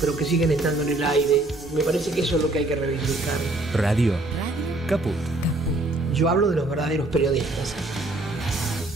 pero que siguen estando en el aire. Me parece que eso es lo que hay que reivindicar. Radio Caput. Yo hablo de los verdaderos periodistas.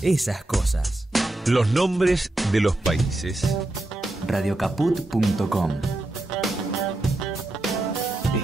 Esas cosas. Los nombres de los países. Radiocaput.com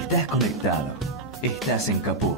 Estás conectado. Estás en Caput.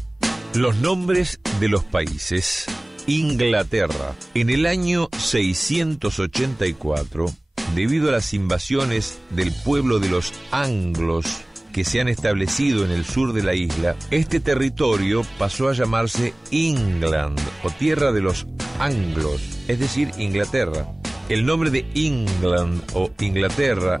Los nombres de los países. Inglaterra. En el año 684, debido a las invasiones del pueblo de los anglos que se han establecido en el sur de la isla, este territorio pasó a llamarse England o tierra de los anglos, es decir, Inglaterra. El nombre de England o Inglaterra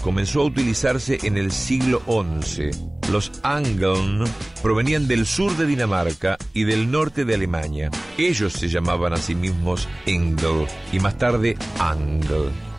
comenzó a utilizarse en el siglo XI. Los Angeln provenían del sur de Dinamarca y del norte de Alemania. Ellos se llamaban a sí mismos Engel y más tarde Angel.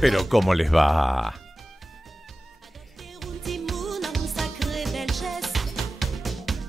Pero ¿cómo les va?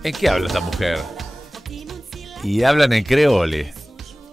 ¿En qué habla esta mujer? Y hablan en creole.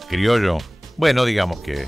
Criollo. Bueno, digamos que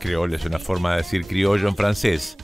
creole es una forma de decir criollo en francés.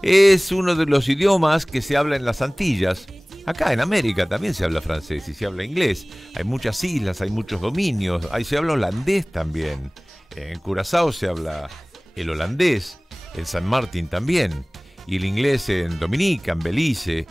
Es uno de los idiomas que se habla en las Antillas. Acá en América también se habla francés y se habla inglés. Hay muchas islas, hay muchos dominios. Ahí se habla holandés también. En Curazao se habla el holandés en San Martín también, y el inglés en Dominica, en Belice.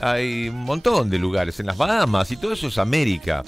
Hay un montón de lugares, en las Bahamas, y todo eso es América.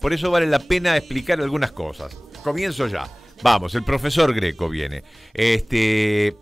Por eso vale la pena explicar algunas cosas. Comienzo ya. Vamos, el profesor Greco viene. Este,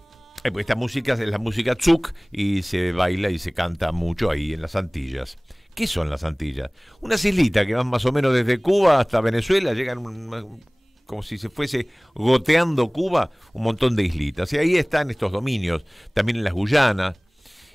esta música es la música tsuk y se baila y se canta mucho ahí en las Antillas. ¿Qué son las Antillas? Unas islitas que van más o menos desde Cuba hasta Venezuela, llegan como si se fuese goteando Cuba, un montón de islitas. Y ahí están estos dominios, también en las Guyanas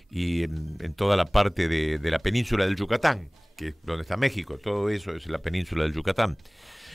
y en, toda la parte de, la península del Yucatán, que es donde está México, todo eso es la península del Yucatán.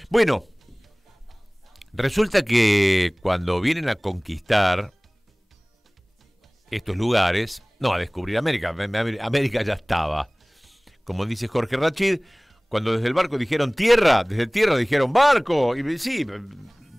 Bueno, resulta que cuando vienen a conquistar estos lugares, no, a descubrir América, América ya estaba. Como dice Jorge Rachid, cuando desde el barco dijeron tierra, desde tierra dijeron barco. Y sí,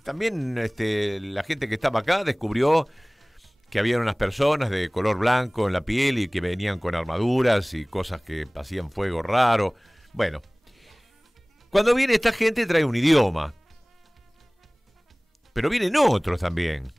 también este, la gente que estaba acá descubrió que había unas personas de color blanco en la piel y que venían con armaduras y cosas que hacían fuego raro. Bueno, cuando viene esta gente trae un idioma, pero vienen otros también.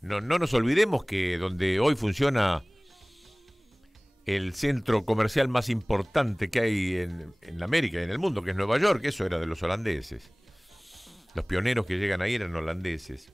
No, no nos olvidemos que donde hoy funciona el centro comercial más importante que hay en, América y en el mundo, que es Nueva York, eso era de los holandeses. Los pioneros que llegan ahí eran holandeses.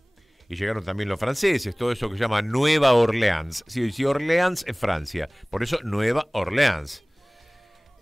Y llegaron también los franceses, todo eso que se llama Nueva Orleans. Si, Orleans es Francia, por eso Nueva Orleans.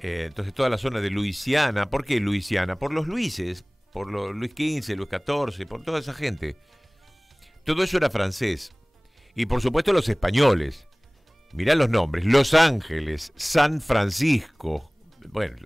Eh, entonces toda la zona de Luisiana, ¿por qué Luisiana? Por los Luises, por Luis XV, Luis XIV, por toda esa gente. Todo eso era francés. Y por supuesto los españoles mirá los nombres, Los Ángeles, San Francisco, bueno,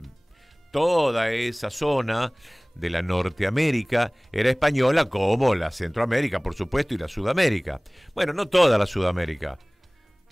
toda esa zona de la Norteamérica era española como la Centroamérica, por supuesto, y la Sudamérica. Bueno, no toda la Sudamérica,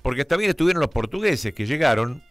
porque también estuvieron los portugueses que llegaron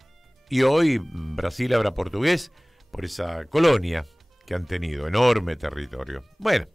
y hoy Brasil habla portugués por esa colonia que han tenido, enorme territorio. Bueno,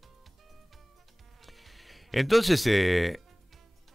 entonces eh,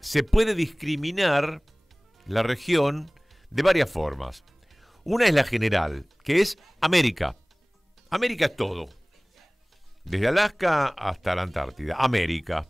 se puede discriminar la región de varias formas. Una es la general, que es América. América es todo. Desde Alaska hasta la Antártida. América.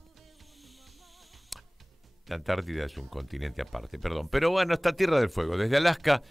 La Antártida es un continente aparte, perdón. Pero bueno, hasta Tierra del Fuego. Desde Alaska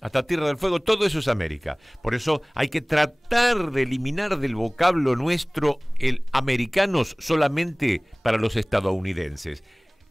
hasta Tierra del Fuego, todo eso es América. Por eso hay que tratar de eliminar del vocablo nuestro el americanos solamente para los estadounidenses.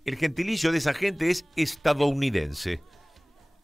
El gentilicio de esa gente es estadounidense.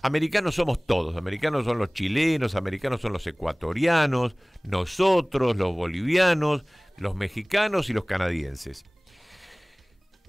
Americanos somos todos, americanos son los chilenos, americanos son los ecuatorianos, nosotros, los bolivianos, los mexicanos y los canadienses.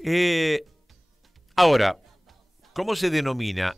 Eh, ahora, ¿cómo se denomina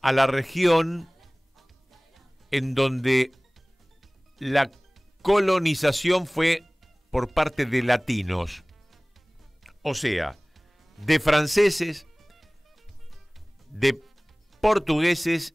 a la región en donde la colonización fue por parte de latinos? O sea, de franceses, de portugueses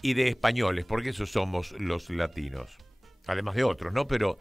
y de españoles, porque esos somos los latinos. Además de otros, ¿no? Pero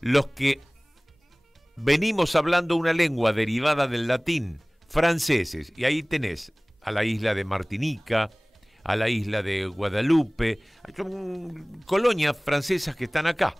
los que venimos hablando una lengua derivada del latín, franceses, y ahí tenés a la isla de Martinica, a la isla de Guadalupe, colonias francesas que están acá.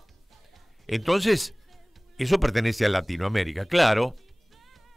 Entonces, eso pertenece a Latinoamérica, claro.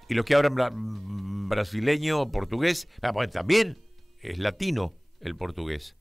Y los que hablan brasileño o portugués, ah, también es latino el portugués.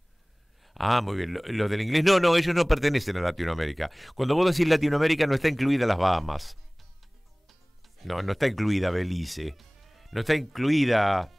Ah, muy bien. Lo, del inglés, no, no, ellos no pertenecen a Latinoamérica. Cuando vos decís Latinoamérica no está incluida las Bahamas. No, no está incluida Belice. No está incluida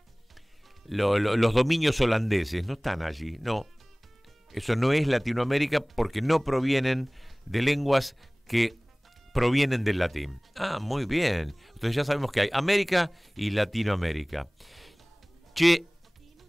los dominios holandeses. No están allí, no. Eso no es Latinoamérica porque no provienen de lenguas que provienen del latín. Ah, muy bien. Entonces ya sabemos que hay América y Latinoamérica. Che,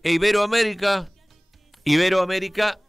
e Iberoamérica, Iberoamérica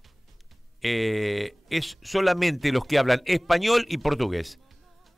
eh, es solamente los que hablan español y portugués,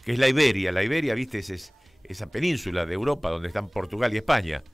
que es la Iberia. La Iberia, viste, es, esa península de Europa donde están Portugal y España.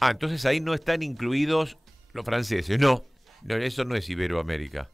Ah, entonces ahí no están incluidos los franceses. No, no eso no es Iberoamérica.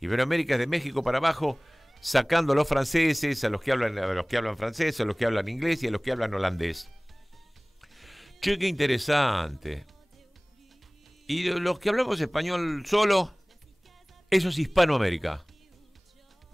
Iberoamérica es de México para abajo, sacando a los franceses, a los que hablan, a los que hablan francés, a los que hablan inglés y a los que hablan holandés. Che, qué interesante. Y los que hablamos español solo, eso es Hispanoamérica.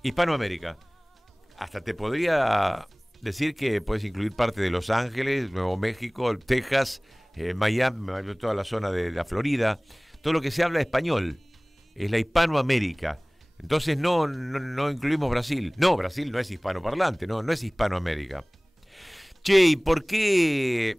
Hispanoamérica. Hasta te podría decir que puedes incluir parte de Los Ángeles, Nuevo México, Texas, eh, Miami, toda la zona de la Florida. Todo lo que se habla español es la Hispanoamérica. Entonces no, no, incluimos Brasil. No, Brasil no es hispanoparlante, no, no es Hispanoamérica. Che, ¿y por qué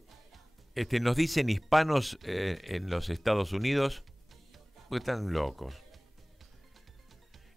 este, nos dicen hispanos eh, en los Estados Unidos, porque están locos.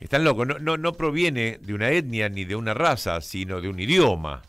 Están locos, no, no, no proviene de una etnia ni de una raza, sino de un idioma.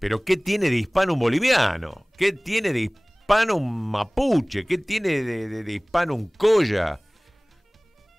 Pero ¿qué tiene de hispano un boliviano? ¿Qué tiene de hispano un mapuche? ¿Qué tiene de, de hispano un colla?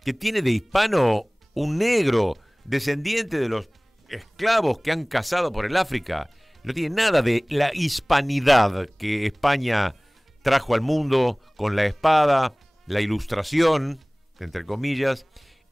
¿Qué tiene de hispano un negro descendiente de los esclavos que han cazado por el África? no tiene nada de la hispanidad que España trajo al mundo con la espada, la ilustración, entre comillas,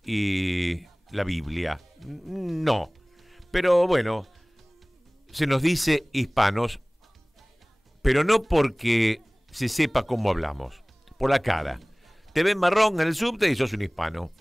y la Biblia. No. Pero bueno, se nos dice hispanos, pero no porque se sepa cómo hablamos, por la cara. Te ven marrón en el subte y sos un hispano.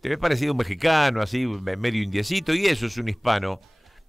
Te ves parecido a un mexicano, así medio indiecito, y eso es un hispano.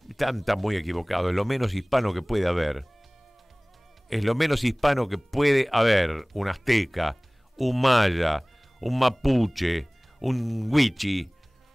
Están, muy equivocado, es lo menos hispano que puede haber. Es lo menos hispano que puede haber un azteca, un maya, un mapuche, un huichi,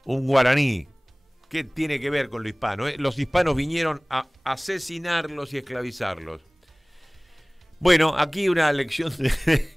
un guaraní. ¿Qué tiene que ver con lo hispano? Eh? Los hispanos vinieron a asesinarlos y esclavizarlos. Bueno, aquí una lección de,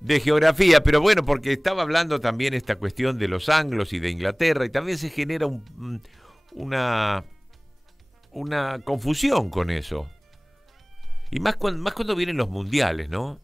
de, geografía, pero bueno, porque estaba hablando también esta cuestión de los anglos y de Inglaterra, y también se genera un, una una confusión con eso. Y más cuando, más cuando vienen los mundiales, ¿no?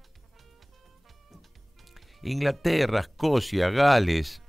Inglaterra, Escocia, Gales,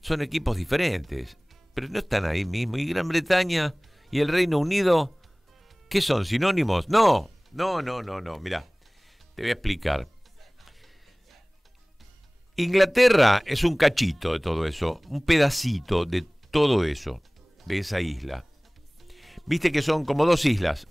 son equipos diferentes, pero no están ahí mismo. Y Gran Bretaña y el Reino Unido, ¿qué son? ¿Sinónimos? No, no, no, no, no. Mira, te voy a explicar. Inglaterra es un cachito de todo eso, un pedacito de todo eso, de esa isla. Viste que son como dos islas.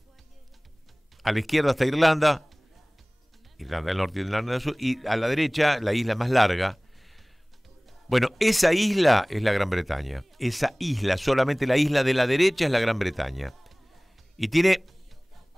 A la izquierda está Irlanda, Irlanda del Norte y Irlanda del Sur, y a la derecha la isla más larga. Bueno, esa isla es la Gran Bretaña. Esa isla, solamente la isla de la derecha es la Gran Bretaña. Y tiene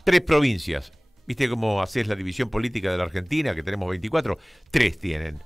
tres provincias. ¿Viste cómo haces la división política de la Argentina, que tenemos 24? Tres tienen.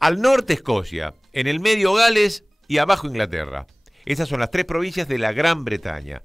Al norte Escocia, en el medio Gales y abajo Inglaterra. Esas son las tres provincias de la Gran Bretaña.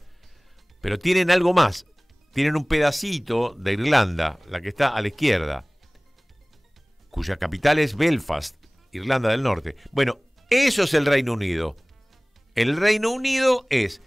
Pero tienen algo más. Tienen un pedacito de Irlanda, la que está a la izquierda, cuya capital es Belfast, Irlanda del Norte. Bueno, eso es el Reino Unido. El Reino Unido es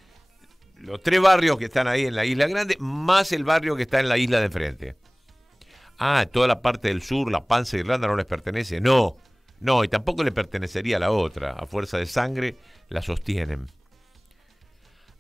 los tres barrios que están ahí en la isla grande, más el barrio que está en la isla de enfrente. Ah, toda la parte del sur, la panza de Irlanda no les pertenece. No, no, y tampoco le pertenecería a la otra. A fuerza de sangre la sostienen.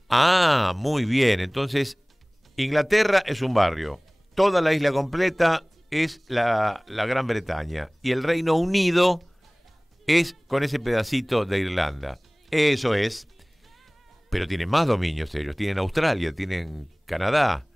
Ah, muy bien. Entonces, Inglaterra es un barrio. Toda la isla completa es la, Gran Bretaña. Y el Reino Unido es con ese pedacito de Irlanda. Eso es. Pero tienen más dominios ellos. Tienen Australia, tienen Canadá,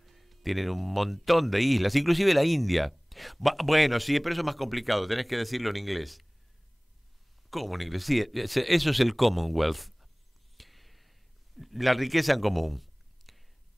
tienen un montón de islas, inclusive la India. Bueno, sí, pero eso es más complicado, tenés que decirlo en inglés. ¿Cómo en inglés? Sí, eso es el Commonwealth. La riqueza en común.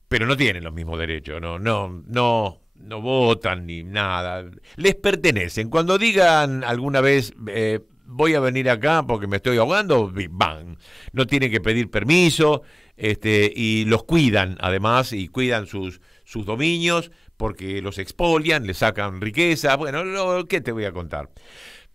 Pero no tienen los mismos derechos, no, no, no, no votan ni nada. Les pertenecen. Cuando digan alguna vez, eh, voy a venir acá porque me estoy ahogando, van. No tienen que pedir permiso este, y los cuidan además y cuidan sus, sus dominios porque los expolian, le sacan riqueza. Bueno, ¿qué te voy a contar?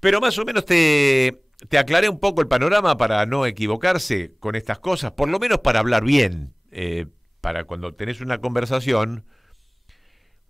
Pero más o menos te, te aclaré un poco el panorama para no equivocarse con estas cosas, por lo menos para hablar bien, eh, para cuando tenés una conversación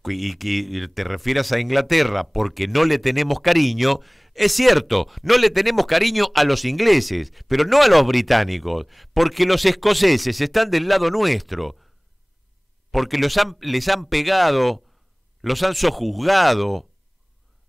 y que te refieras a Inglaterra porque no le tenemos cariño, es cierto, no le tenemos cariño a los ingleses, pero no a los británicos, porque los escoceses están del lado nuestro, porque los han, les han pegado, los han sojuzgado.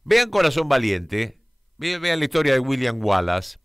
Vean Corazón Valiente, vean, la historia de William Wallace.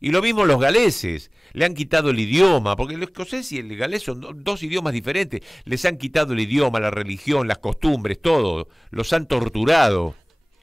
Y lo mismo los galeses, le han quitado el idioma, porque el escocés y el galés son dos idiomas diferentes, les han quitado el idioma, la religión, las costumbres, todo, los han torturado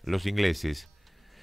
los ingleses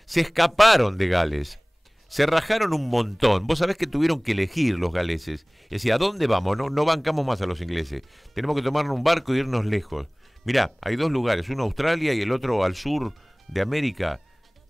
se escaparon de Gales, se rajaron un montón. Vos sabés que tuvieron que elegir los galeses. Y decía, ¿a dónde vamos? No, no bancamos más a los ingleses. Tenemos que tomarnos un barco e irnos lejos. Mirá, hay dos lugares, uno Australia y el otro al sur de América.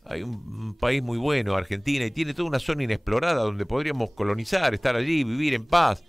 Hay un, país muy bueno, Argentina, y tiene toda una zona inexplorada donde podríamos colonizar, estar allí, vivir en paz.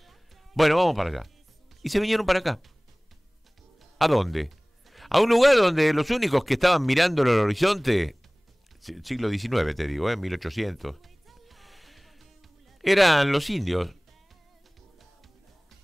Bueno, vamos para allá. Y se vinieron para acá. ¿A dónde? A un lugar donde los únicos que estaban mirando el horizonte siglo XIX, te digo, ¿eh? 1800. Eran los indios.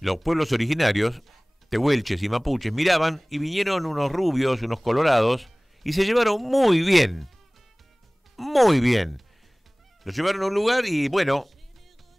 Los pueblos originarios, tehuelches y mapuches, miraban y vinieron unos rubios, unos colorados, y se llevaron muy bien. Muy bien. Los llevaron a un lugar y, bueno,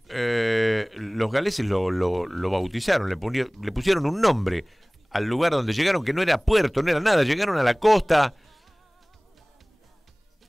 eh, los galeses lo, bautizaron, le, le pusieron un nombre al lugar donde llegaron, que no era puerto, no era nada, llegaron a la costa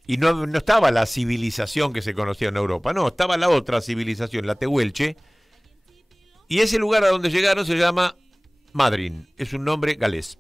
y no, no, estaba la civilización que se conocía en Europa, no, estaba la otra civilización, la Tehuelche. Y ese lugar a donde llegaron se llama Madryn, es un nombre galés.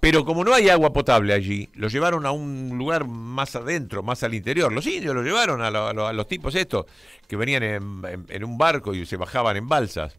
Pero como no hay agua potable allí, lo llevaron a un lugar más adentro, más al interior. Los indios lo llevaron a, los tipos estos que venían en, un barco y se bajaban en balsas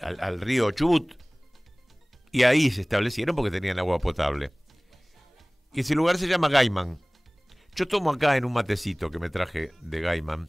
al, río Chubut. Y ahí se establecieron porque tenían agua potable. Y ese lugar se llama Gaiman. Yo tomo acá en un matecito que me traje de Gaiman,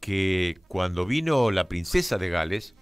que cuando vino la princesa de Gales,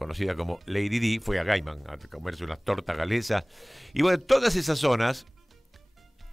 conocida como Lady Di, fue a Gaiman a comerse unas tortas galesas. Y bueno, todas esas zonas,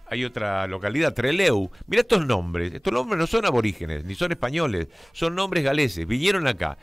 hay otra localidad, Treleu. Mira estos nombres. Estos nombres no son aborígenes, ni son españoles, son nombres galeses. Vinieron acá.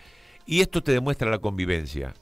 Y esto te demuestra la convivencia.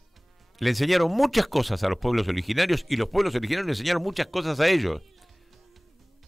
Le enseñaron muchas cosas a los pueblos originarios y los pueblos originarios le enseñaron muchas cosas a ellos.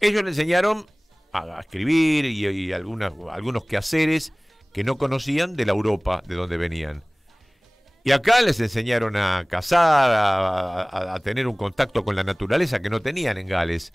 Ellos le enseñaron a, escribir y, algunos quehaceres que no conocían de la Europa de donde venían. Y acá les enseñaron a cazar, a, tener un contacto con la naturaleza que no tenían en Gales.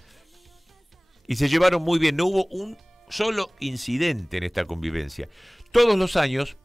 Y se llevaron muy bien, no hubo un solo incidente en esta convivencia. Todos los años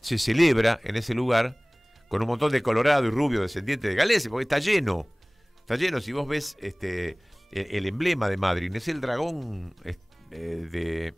se celebra en ese lugar con un montón de colorado y rubio descendiente de galeses, porque está lleno. Está lleno, si vos ves este el, emblema de Madrid, es el dragón eh, de,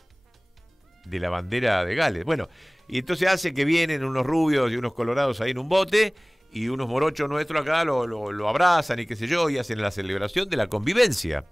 de la bandera de Gales. Bueno, y entonces hace que vienen unos rubios y unos colorados ahí en un bote y unos morochos nuestros acá lo, lo, abrazan y qué sé yo, y hacen la celebración de la convivencia.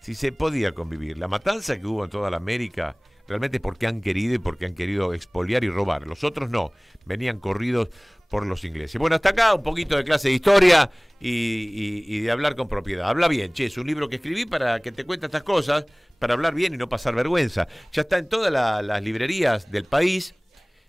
Si se podía convivir. La matanza que hubo en toda la América realmente porque han querido y porque han querido expoliar y robar. Los otros no, venían corridos por los ingleses. Bueno, hasta acá un poquito de clase de historia y, de hablar con propiedad. Habla bien, che, es un libro que escribí para que te cuente estas cosas, para hablar bien y no pasar vergüenza. Ya está en todas las librerías del país.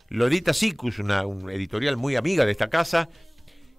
Lo edita Sicus, una editorial muy amiga de esta casa,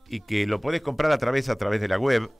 y que lo podés comprar a través, a través de la web,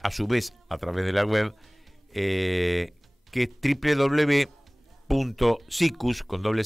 a su vez a través de la web, eh, que es www.sicus con doble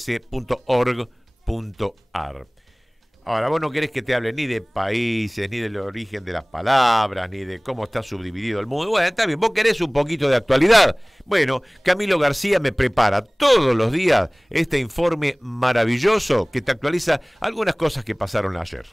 Ahora, vos no querés que te hable ni de países, ni del origen de las palabras, ni de cómo está subdividido el mundo. Bueno, está bien, vos querés un poquito de actualidad. Bueno, Camilo García me prepara todos los días este informe maravilloso que te actualiza algunas cosas que pasaron ayer.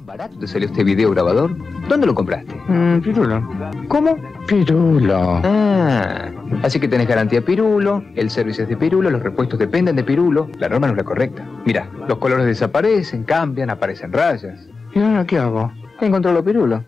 ¿Barato te salió este video grabador? ¿Dónde lo compraste? Mm, pirulo. ¿Cómo? Pirulo. Ah, así que tenés garantía Pirulo, el servicio es de Pirulo, los repuestos dependen de Pirulo. La norma no es la correcta. Mira, los colores desaparecen, cambian, aparecen rayas. ¿Y ahora qué hago? Encontrarlo Pirulo.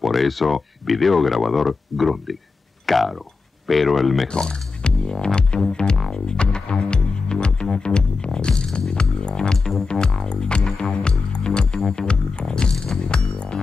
Por eso, videograbador Grundig. Caro, pero el mejor.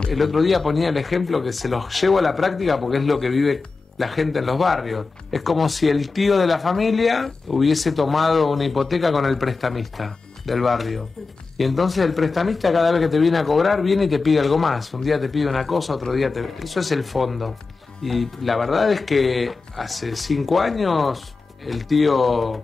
El otro día ponía el ejemplo que se los llevo a la práctica porque es lo que vive la gente en los barrios. Es como si el tío de la familia hubiese tomado una hipoteca con el prestamista del barrio. Y entonces el prestamista cada vez que te viene a cobrar viene y te pide algo más. Un día te pide una cosa, otro día te... Eso es el fondo. Y la verdad es que hace cinco años el tío,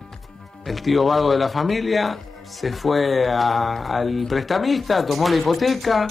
el tío vago de la familia se fue al prestamista, tomó la hipoteca,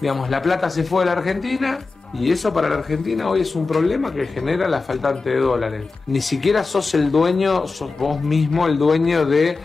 digamos, la plata se fue a la Argentina y eso para la Argentina hoy es un problema que genera la faltante de dólares. Ni siquiera sos el dueño, sos vos mismo el dueño de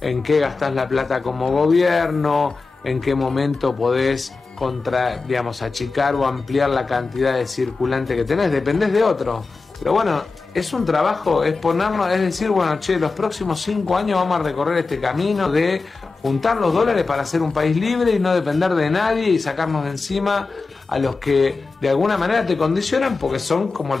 en qué gastás la plata como gobierno, en qué momento podés contra, digamos, achicar o ampliar la cantidad de circulante que tenés, dependés de otro. Pero bueno, es un trabajo, es ponernos, es decir, bueno, che, los próximos cinco años vamos a recorrer este camino de juntar los dólares para ser un país libre y no depender de nadie y sacarnos de encima a los que de alguna manera te condicionan porque son como el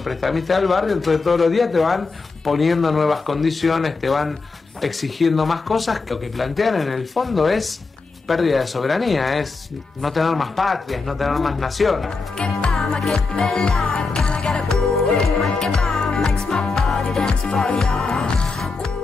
prestamista del barrio, entonces todos los días te van poniendo nuevas condiciones, te van exigiendo más cosas, que lo que plantean en el fondo es pérdida de soberanía, es no tener más patrias, no tener más nación.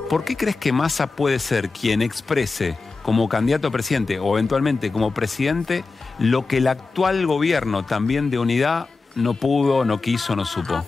¿Por qué crees que Massa puede ser quien exprese como candidato a presidente o eventualmente como presidente lo que el actual gobierno también de unidad no pudo, no quiso, no supo?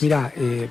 Mira, eh,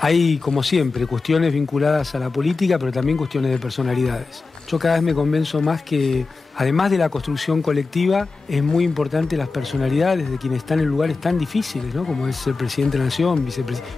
hay como siempre cuestiones vinculadas a la política, pero también cuestiones de personalidades. Yo cada vez me convenzo más que, además de la construcción colectiva, es muy importante las personalidades de quienes están en lugares tan difíciles, ¿no? como es el presidente de la Nación,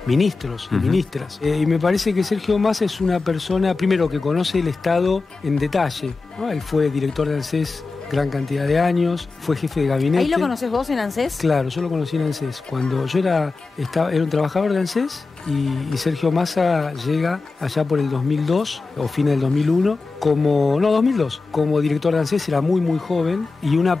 ministros ministras. Eh, y me parece que Sergio Massa es una persona, primero, que conoce el Estado en detalle. ¿no? Él fue director de ANSES gran cantidad de años, fue jefe de gabinete. ¿Ahí lo conoces vos en ANSES? Claro, yo lo conocí en ANSES. Cuando yo era, estaba, era un trabajador de ANSES y, y Sergio Massa llega allá por el 2002 o fines del 2001 como, no, 2002, como director de ANSES, era muy, muy joven y una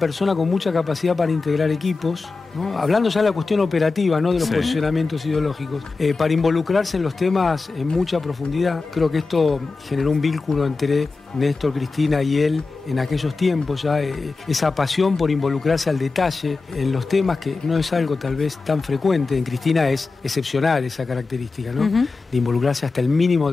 persona con mucha capacidad para integrar equipos, ¿no? hablando ya de la cuestión operativa, no de los Sí. posicionamientos ideológicos, eh, para involucrarse en los temas en mucha profundidad. Creo que esto generó un vínculo entre Néstor, Cristina y él en aquellos tiempos, ya eh, esa pasión por involucrarse al detalle en los temas, que no es algo tal vez tan frecuente. En Cristina es excepcional esa característica, ¿no? Ujú. de involucrarse hasta el mínimo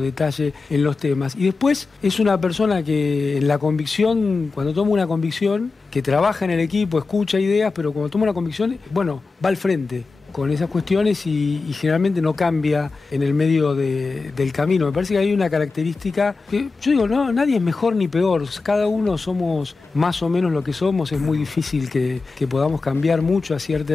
detalle en los temas. Y después es una persona que en la convicción, cuando toma una convicción, que trabaja en el equipo, escucha ideas, pero cuando toma una convicción, bueno, va al frente con esas cuestiones y, y generalmente no cambia en el medio de- del camino. Me parece que hay una característica que yo digo, no, nadie es mejor ni peor, cada uno somos más o menos lo que somos, es muy difícil que, que podamos cambiar mucho a cierta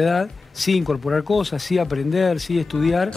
edad, sí incorporar cosas, sí aprender, sí estudiar.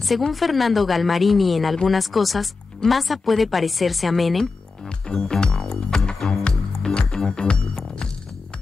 Según Fernando Galmarini en algunas cosas, Massa puede parecerse a Menem.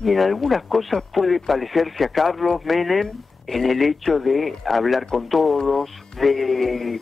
Y en algunas cosas puede parecerse a Carlos Menem en el hecho de hablar con todos, de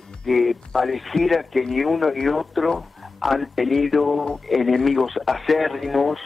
pareciera que ni uno ni otro han tenido enemigos acérrimos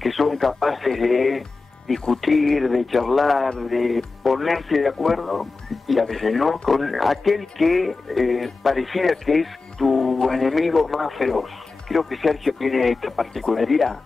que son capaces de discutir, de charlar, de ponerse de acuerdo y a veces no, con aquel que eh, pareciera que es tu enemigo más feroz. Creo que Sergio tiene esta particularidad.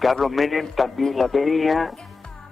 Carlos Menem también la tenía,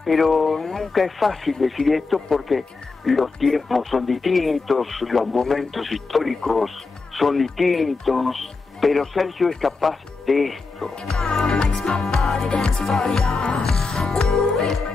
pero nunca es fácil decir esto porque los tiempos son distintos, los momentos históricos son distintos, pero Sergio es capaz de esto.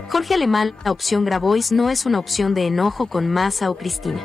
Jorge Alemán, la opción Grabois no es una opción de enojo con Massa o Cristina.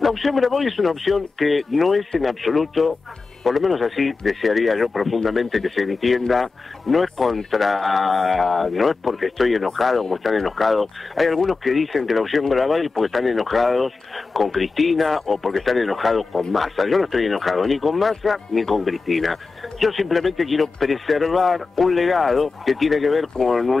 La opción Graboy es una opción que no es en absoluto, por lo menos así desearía yo profundamente que se entienda, no es contra, no es porque estoy enojado como están enojados. Hay algunos que dicen que la opción Graboy porque están enojados con Cristina o porque están enojados con Massa. Yo no estoy enojado ni con Massa ni con Cristina. Yo simplemente quiero preservar un legado que tiene que ver con un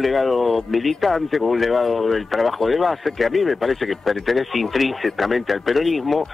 legado militante, con un legado del trabajo de base, que a mí me parece que pertenece intrínsecamente al peronismo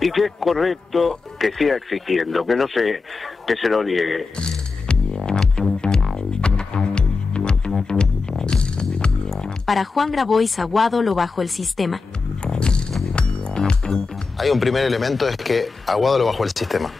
y que es correcto que siga existiendo, que no se, que se lo niegue. Para Juan Grabois Aguado lo bajo el sistema. Hay un primer elemento, es que Aguado lo bajó el sistema.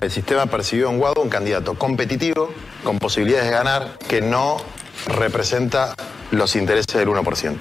El sistema percibió en Guado un candidato competitivo, con posibilidades de ganar, que no representa los intereses del 1%.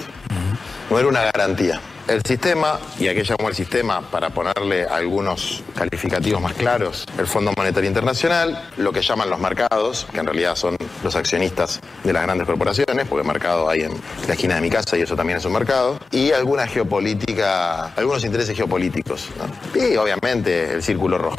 No era una garantía. El sistema, y aquí llamó el sistema para ponerle algunos calificativos más claros, el Fondo Monetario Internacional, lo que llaman los mercados, que en realidad son los accionistas de las grandes corporaciones, porque mercado hay en la esquina de mi casa y eso también es un mercado, y alguna geopolítica, algunos intereses geopolíticos, y obviamente el círculo rojo.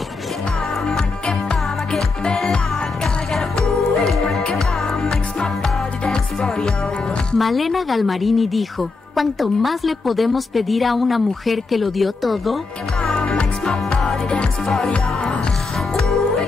Malena Galmarini dijo, ¿cuánto más le podemos pedir a una mujer que lo dio todo?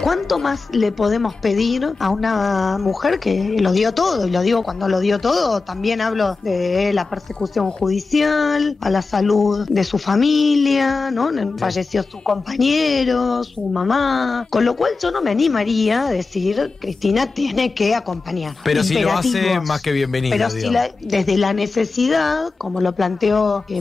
¿Cuánto más le podemos pedir a una mujer que lo dio todo? Y lo digo cuando lo dio todo, también hablo de la persecución judicial, a la salud de su familia, ¿no? Falleció su compañero, su mamá. Con lo cual yo no me animaría a decir, Cristina tiene que acompañar. Pero si lo hace, más que bienvenido. Pero si la- desde la necesidad, como lo planteó eh,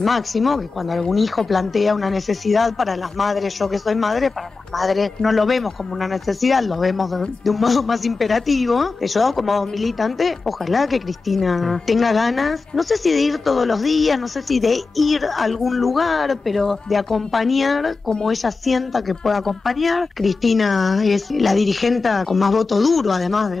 Máximo, que cuando algún hijo plantea una necesidad para las madres, yo que soy madre, para las madres no lo vemos como una necesidad, lo vemos de, de un modo más imperativo. Yo como militante, ojalá que Cristina tenga ganas, no sé si de ir todos los días, no sé si de ir a algún lugar, pero de acompañar como ella sienta que pueda acompañar. Cristina es la dirigente con más voto duro, además de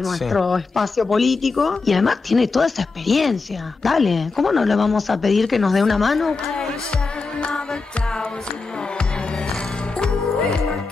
nuestro espacio político, y además tiene toda esa experiencia. Dale, ¿cómo no le vamos a pedir que nos dé una mano?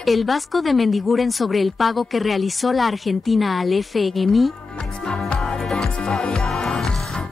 El Vasco de Mendiguren sobre el pago que realizó la Argentina al FMI.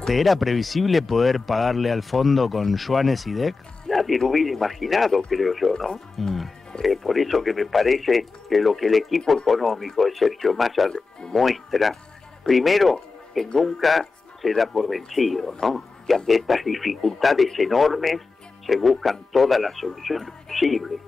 ¿Te era previsible poder pagarle al fondo con yuanes y DEC? Nadie lo hubiera imaginado, creo yo, ¿no? Mm. Eh, por eso que me parece que lo que el equipo económico de Sergio Massa muestra, primero, que nunca se da por vencido, ¿no? Que ante estas dificultades enormes se buscan todas las soluciones posibles.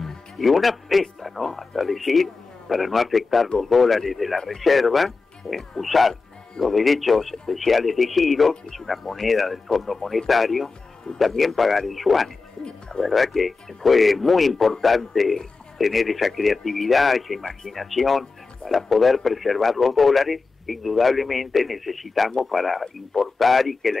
Y una presta, ¿no? Hasta decir, para no afectar los dólares de la reserva, eh, usar los derechos especiales de giro, que es una moneda del Fondo Monetario, y también pagar en yuanes. La verdad que fue muy importante tener esa creatividad, esa imaginación para poder preservar los dólares. Indudablemente necesitamos para importar y que la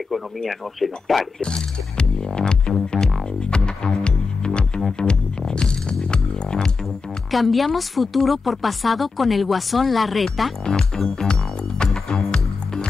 economía no se nos pare. ¿Cambiamos futuro por pasado con el Guasón Larreta?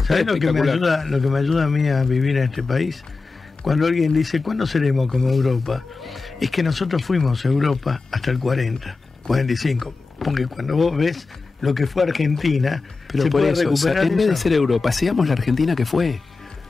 ¿Sabes lo que, me ayuda, lo que me ayuda a mí a vivir en este país? Cuando alguien dice, ¿cuándo seremos como Europa? Es que nosotros fuimos Europa hasta el 40, 45. Porque cuando vos ves lo que fue Argentina, Pero se por puede eso, o sea, recuperar en vez de ser Europa, seamos la Argentina que fue.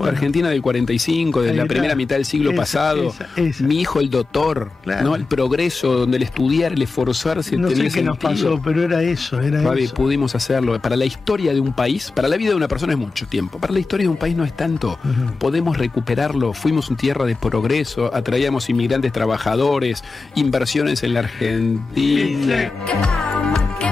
Bueno. Argentina del 45, de Ahí la está. primera mitad del siglo Esa, pasado. esa, esa. Mi hijo el doctor, Claro. ¿no? El progreso, donde el estudiar, el esforzarse No sé tenía qué nos pasó, pero era eso, era Fabi, eso. pudimos hacerlo. Para la historia de un país, para la vida de una persona es mucho tiempo. Para la historia de un país no es tanto. Podemos recuperarlo. Fuimos una tierra de progreso, atraíamos inmigrantes trabajadores, inversiones en la Argentina.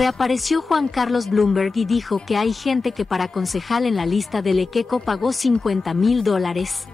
Reapareció Juan Carlos Bloomberg y dijo que hay gente que para concejal en la lista del Equeco pagó 50 mil dólares.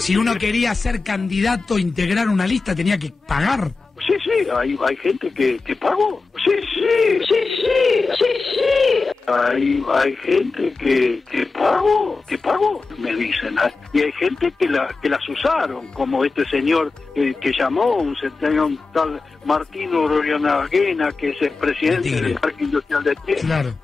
Si, uno quería ser candidato, integrar una lista, tenía que pagar. Sí, sí, hay, hay gente que, que pagó. Sí, sí, sí, sí, sí, sí. Hay, hay gente que, que pagó, que pagó, me dicen. ¿eh? Y hay gente que, la, que las usaron, como este señor que, que llamó, un señor un tal Martino Rorianaguena, que es el presidente del Parque Industrial de Tierra. Claro.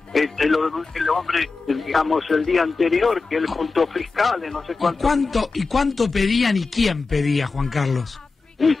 El, el, el hombre, digamos, el día anterior, que él juntó fiscales, no sé ¿Y cuánto. cuánto, ¿Y cuánto pedían y quién pedía, Juan Carlos?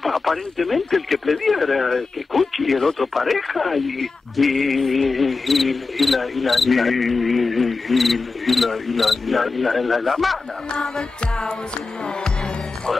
Pa- aparentemente el que pedía era Kikuchi y el otro pareja y, y, la y la y la y, y- y la y la y la, y la- la- la mana.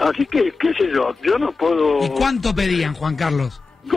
Así que qué sé yo, yo no puedo. ¿Y cuánto pedían, Juan Carlos?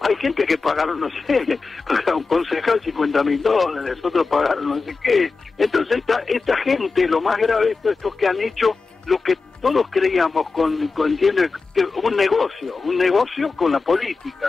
Hay gente que pagaron, no sé, para un concejal 50 mil dólares, otros pagaron no sé qué. Entonces esta, esta gente, lo más grave de esto, estos que han hecho lo que todos creíamos con, con. Que un negocio, un negocio con la política.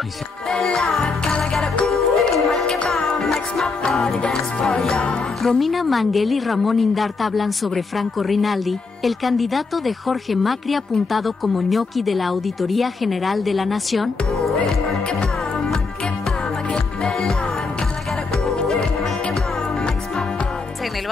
Romina Manguel y Ramón Indarta hablan sobre Franco Rinaldi, el candidato de Jorge Macri apuntado como ñoqui de la Auditoría General de la Nación.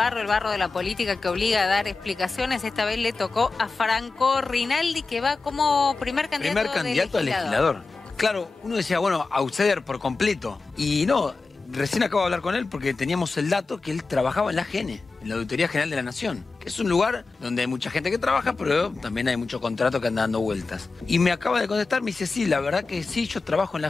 Barro, el barro de la política que obliga a dar explicaciones, esta vez le tocó a Franco Rinaldi, que va como primer candidato, primer candidato a legislador. Claro, uno decía, bueno, outsider por completo. Y no, recién acabo de hablar con él porque teníamos el dato que él trabajaba en la GN, en la Auditoría General de la Nación, que es un lugar donde hay mucha gente que trabaja, pero también hay muchos contratos que andan dando vueltas. Y me acaba de contestar, me dice, sí, la verdad que sí, yo trabajo en la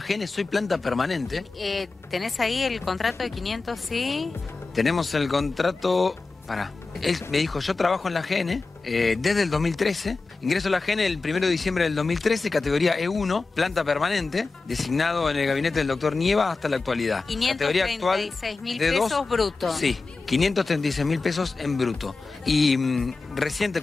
GN, soy planta permanente. Eh, ¿Tenés ahí el contrato de 500, sí? Tenemos el contrato. Para. Él me dijo: Yo trabajo en la GN eh, desde el 2013. Ingreso a la GN el 1 de diciembre del 2013, categoría E1, planta permanente, designado en el gabinete del doctor Nieva hasta la actualidad. Categoría actual 536 mil de dos- pesos brutos. Sí, 536 mil pesos en bruto. Y mm, recién te,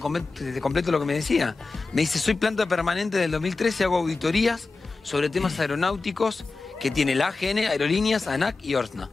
completo lo que me decía. Me dice: Soy planta permanente del 2013, hago auditorías sobre temas aeronáuticos que tiene la AGN, Aerolíneas, ANAC y ORSNA.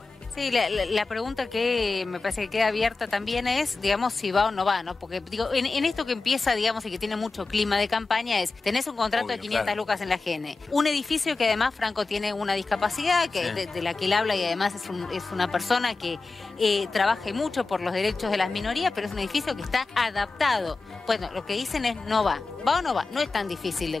Sí, la, pregunta que me parece que queda abierta también es, digamos, si va o no va, ¿no? Porque, digo, en, en esto que empieza, digamos, y que tiene mucho clima de campaña es, tenés un contrato de Obvio, 500 claro. lucas en la GN, un edificio que además Franco tiene una discapacidad, que Sí. de, de la que él habla y además es, un- es una persona que eh, trabaja mucho por los derechos de las minorías, pero es un edificio que está adaptado. Bueno, lo que dicen es no va. ¿Va o no va? No es tan difícil de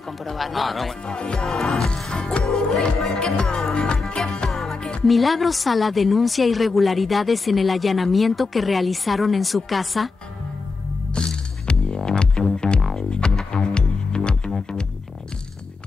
comprobar, ¿no? No, no, Milagro Sala denuncia irregularidades en el allanamiento que realizaron en su casa.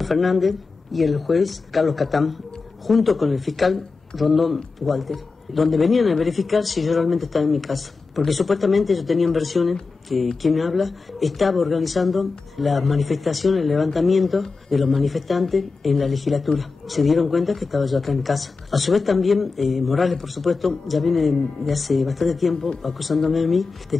Fernández y el juez Carlos Catán, junto con el fiscal Rondón Walter, donde venían a verificar si yo realmente estaba en mi casa. Porque supuestamente yo tenía versiones que quien me habla estaba organizando las manifestaciones, el levantamiento de los manifestantes en la legislatura. Se dieron cuenta que estaba yo acá en casa. A su vez también eh, Morales, por supuesto, ya viene de, hace bastante tiempo acusándome a mí de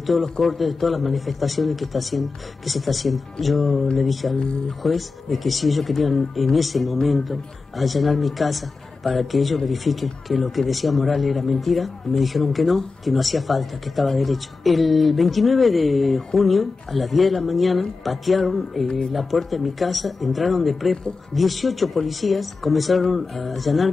todos los cortes, de todas las manifestaciones que está haciendo, que se está haciendo. Yo le dije al juez de que si ellos querían en ese momento allanar mi casa para que ellos verifiquen que lo que decía Morales era mentira. Me dijeron que no, que no hacía falta, que estaba derecho. El 29 de junio, a las 10 de la mañana, patearon eh, la puerta de mi casa, entraron de prepo, 18 policías comenzaron a allanar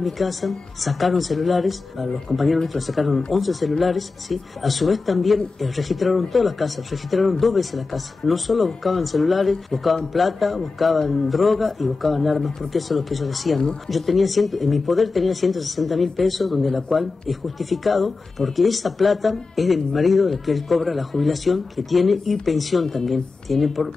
mi casa, sacaron celulares, a los compañeros nuestros sacaron 11 celulares, ¿sí? A su vez también eh, registraron todas las casas, registraron dos veces la casa. No solo buscaban celulares, buscaban plata, buscaban droga y buscaban armas, porque eso es lo que ellos decían, ¿no? Yo tenía en mi poder tenía 160 mil pesos, donde la cual es justificado, porque esa plata es de mi marido, del que él cobra la jubilación que tiene y pensión también. Tiene, por,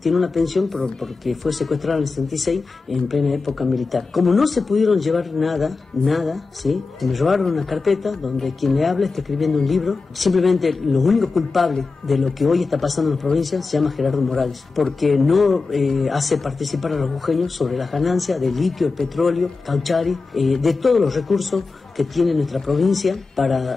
tiene una pensión por- porque fue secuestrado en el 66 en plena época militar. Como no se pudieron llevar nada, nada, ¿sí? Me robaron una carpeta donde quien le habla está escribiendo un libro. Simplemente lo único culpable de lo que hoy está pasando en la provincia se llama Gerardo Morales, porque no eh, hace participar a los bujeños sobre las ganancias de litio, de petróleo, cauchari, eh, de todos los recursos que tiene nuestra provincia para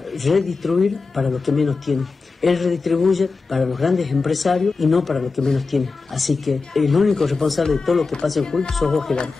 redistribuir para los que menos tienen. Él redistribuye para los grandes empresarios y no para los que menos tienen. Así que el único responsable de todo lo que pasa en Jujuy sos vos, Gerardo.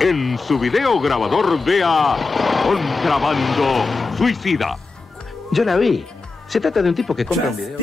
En su video grabador vea Contrabando Suicida. Yo la vi. Se trata de un tipo que compra un video.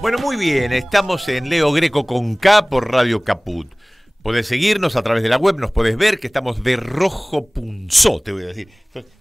Bueno, muy bien, estamos en Leo Greco con K por Radio Caput. Podés seguirnos a través de la web, nos podés ver que estamos de rojo punzó, te voy a decir.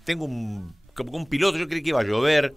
Tengo un, como un piloto, yo creí que iba a llover,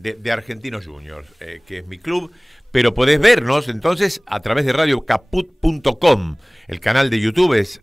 de, Argentinos Juniors, eh, que es mi club pero podés vernos entonces a través de radiocaput.com. El canal de YouTube es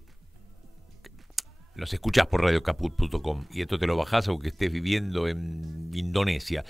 los escuchás por radiocaput.com y esto te lo bajás aunque estés viviendo en Indonesia.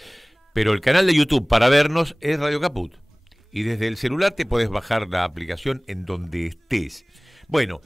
Pero el canal de YouTube para vernos es Radio Caput. Y desde el celular te puedes bajar la aplicación en donde estés. Bueno,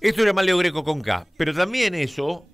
esto era Leo Greco con K, pero también eso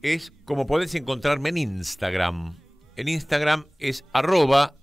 es como podés encontrarme en Instagram. En Instagram es arroba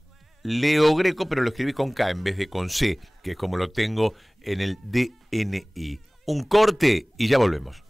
Leo Greco, pero lo escribí con K en vez de con C, que es como lo tengo en el DNI. Un corte y ya volvemos.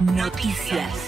Noticias.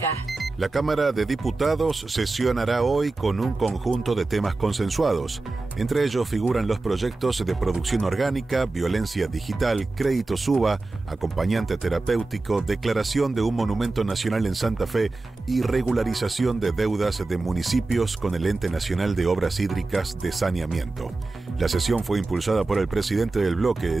La Cámara de Diputados sesionará hoy con un conjunto de temas consensuados. Entre ellos figuran los proyectos de producción orgánica, violencia digital, crédito suba, acompañante terapéutico, declaración de un monumento nacional en Santa Fe y regularización de deudas de municipios con el Ente Nacional de Obras Hídricas de Saneamiento. La sesión fue impulsada por el presidente del bloque de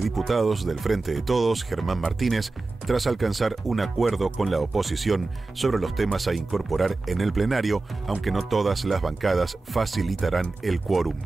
diputados del Frente de Todos, Germán Martínez, tras alcanzar un acuerdo con la oposición sobre los temas a incorporar en el plenario, aunque no todas las bancadas facilitarán el quórum.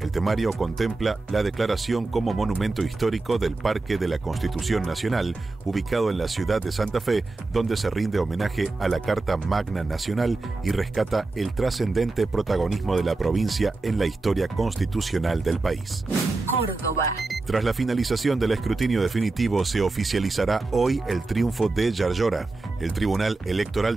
El temario contempla la declaración como monumento histórico del Parque de la Constitución Nacional, ubicado en la ciudad de Santa Fe, donde se rinde homenaje a la Carta Magna Nacional y rescata el trascendente protagonismo de la provincia en la historia constitucional del país. Córdoba. Tras la finalización del escrutinio definitivo, se oficializará hoy el triunfo de Yarlora. El Tribunal Electoral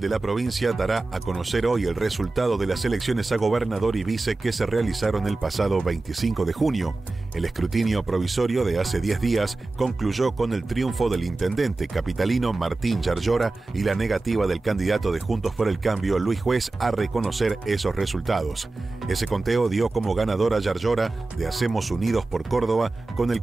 de la provincia dará a conocer hoy el resultado de las elecciones a gobernador y vice que se realizaron el pasado 25 de junio. El escrutinio provisorio de hace 10 días concluyó con el triunfo del intendente capitalino Martín Yarlora y la negativa del candidato de Juntos por el Cambio, Luis Juez, a reconocer esos resultados. Ese conteo dio como ganadora Yarlora de Hacemos Unidos por Córdoba con el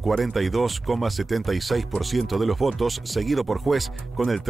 42,76% de los votos, seguido por Juez con el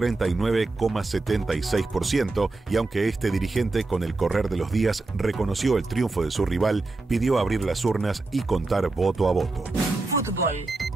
39,76%, y aunque este dirigente con el correr de los días reconoció el triunfo de su rival, pidió abrir las urnas y contar voto a voto.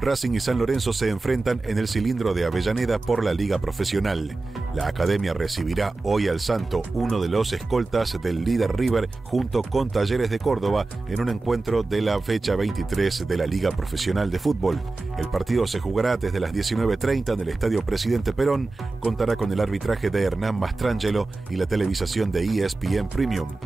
Racing y San Lorenzo se enfrentan en el cilindro de Avellaneda por la Liga Profesional. La academia recibirá hoy al Santo, uno de los escoltas del líder River, junto con Talleres de Córdoba, en un encuentro de la fecha 23 de la Liga Profesional de Fútbol. El partido se jugará desde las 19.30 en el Estadio Presidente Perón, contará con el arbitraje de Hernán Mastrangelo y la televisación de ESPN Premium.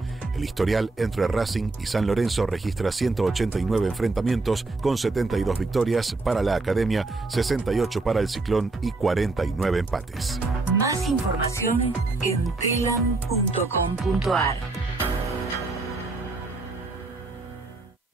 El historial entre Racing y San Lorenzo registra 189 enfrentamientos con 72 victorias para la Academia, 68 para el Ciclón y 49 empates. Más información en telam.com.ar.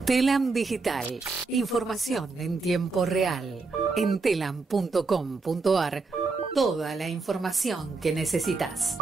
Telam Digital. Información en tiempo real. En telam.com.ar. Toda la información que necesitas.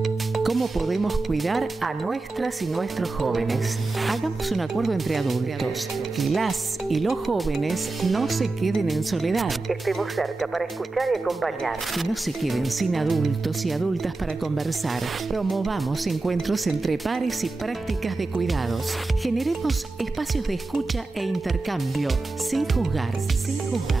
¿Cómo podemos cuidar a nuestras y nuestros jóvenes? Hagamos un acuerdo entre adultos, que las y los jóvenes no se queden en soledad. Estemos cerca para escuchar y acompañar. Que no se queden sin adultos y adultas para conversar. Promovamos encuentros entre pares y prácticas de cuidados. Generemos espacios de escucha e intercambio, sin juzgar, sin juzgar.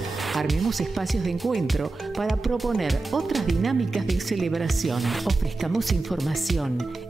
Armemos espacios de encuentro para proponer otras dinámicas de celebración. Ofrezcamos información,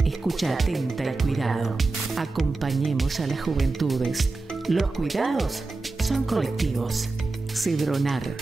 escucha atenta y cuidado. Acompañemos a las juventudes. Los cuidados son colectivos. Cedronar.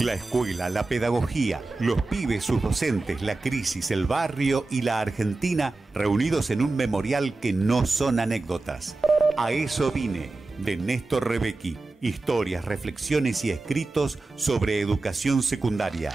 La escuela, la pedagogía, los pibes, sus docentes, la crisis, el barrio y la Argentina reunidos en un memorial que no son anécdotas. A eso vine, de Néstor Rebecki. Historias, reflexiones y escritos sobre educación secundaria.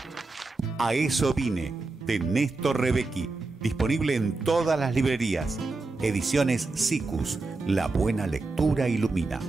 A eso vine, de Néstor Rebecki. Disponible en todas las librerías. Ediciones SICUS. La buena lectura ilumina.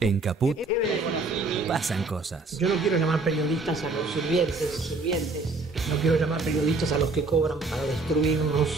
En Caput pasan cosas. Yo no quiero llamar periodistas a los sirvientes, sirvientes. No quiero llamar periodistas a los que cobran para destruirnos.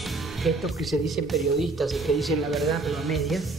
Que estos que se dicen periodistas y que dicen la verdad pero a medias,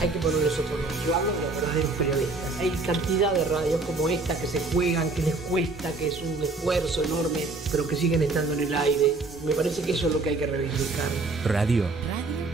hay que ponerles otro nombre. Yo hablo de los verdaderos periodistas. Hay cantidad de radios como esta que se juegan, que les cuesta, que es un esfuerzo enorme, pero que siguen estando en el aire. Me parece que eso es lo que hay que reivindicar. Radio.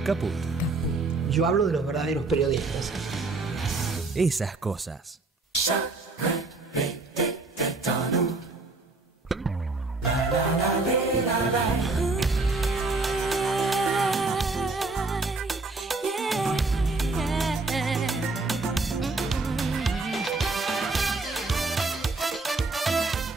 Caput. Yo hablo de los verdaderos periodistas. Esas cosas.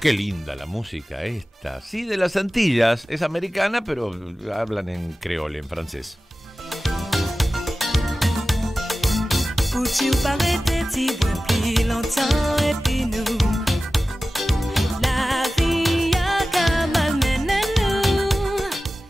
Qué linda la música esta. Sí, de las Antillas. Es americana, pero hablan en creole, en francés.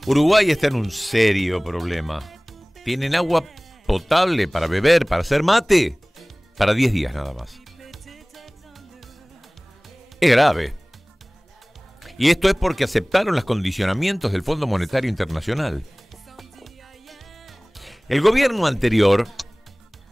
Uruguay está en un serio problema. Tienen agua potable para beber, para hacer mate, para 10 días nada más. Es grave. Y esto es porque aceptaron los condicionamientos del Fondo Monetario Internacional. El gobierno anterior,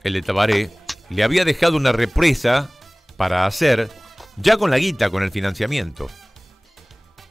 el de Tabaré, le había dejado una represa para hacer, ya con la guita, con el financiamiento.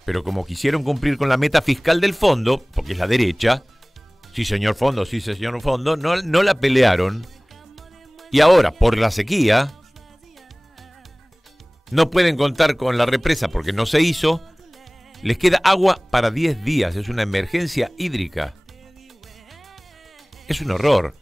Pero como quisieron cumplir con la meta fiscal del fondo, porque es la derecha, sí señor fondo, sí señor fondo, no, no la pelearon. Y ahora, por la sequía, no pueden contar con la represa porque no se hizo. Les queda agua para 10 días, es una emergencia hídrica. Es un horror.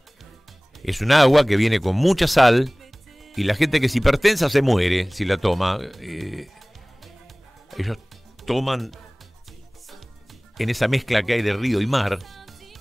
Es un agua que viene con mucha sal y la gente que es hipertensa se muere si la toma. Eh, ellos toman en esa mezcla que hay de río y mar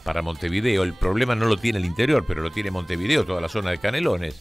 para Montevideo. El problema no lo tiene el interior, pero lo tiene Montevideo, toda la zona de Canelones.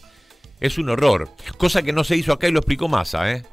Es un horror. Cosa que no se hizo acá y lo explicó Massa, ¿eh?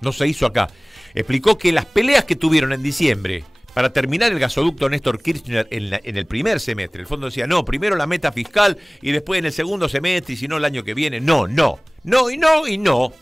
No se hizo acá. Explicó que las peleas que tuvieron en diciembre para terminar el gasoducto Néstor Kirchner en, el primer semestre, el fondo decía, no, primero la meta fiscal y después en el segundo semestre y si no el año que viene. No, no. No y no y no.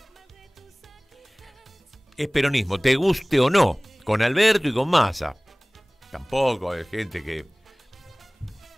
Es peronismo, te guste o no, con Alberto y con Massa. Tampoco hay gente que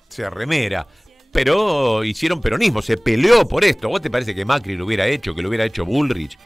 se arremera. Pero hicieron peronismo, se peleó por esto. ¿Vos te parece que Macri lo hubiera hecho, que lo hubiera hecho Bullrich,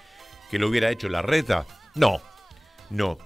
que lo hubiera hecho Larreta? No, no.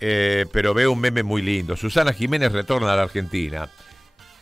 Eh, pero veo un meme muy lindo. Susana Jiménez retorna a la Argentina.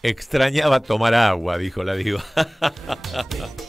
Extrañaba tomar agua, dijo la diva.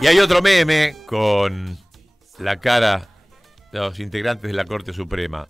y hay otro meme con la cara de los integrantes de la Corte Suprema.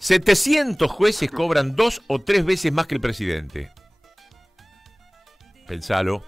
700 jueces cobran dos o tres veces más que el presidente. Pensalo.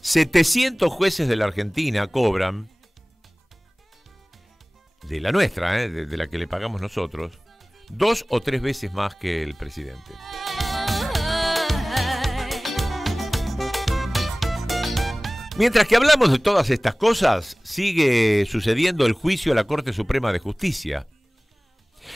700 jueces de la Argentina cobran, de la nuestra, ¿eh? de, la que le pagamos nosotros, dos o tres veces más que el presidente. Mientras que hablamos de todas estas cosas, sigue sucediendo el juicio a la Corte Suprema de Justicia.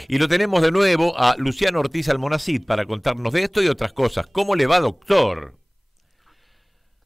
Y lo tenemos de nuevo a Luciano Ortiz Almonacid para contarnos de esto y otras cosas. ¿Cómo le va, doctor?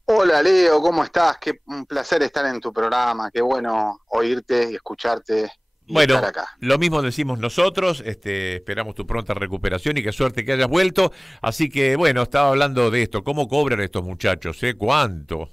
Hola Leo, ¿cómo estás? Qué un placer estar en tu programa, qué bueno oírte y escucharte y Bueno, estar acá. lo mismo decimos nosotros, este, esperamos tu pronta recuperación y qué suerte que hayas vuelto. Así que, bueno, estaba hablando de esto, ¿cómo cobran estos muchachos? ¿Eh? ¿Cuánto?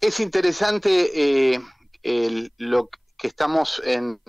Es interesante eh, el- lo que estamos en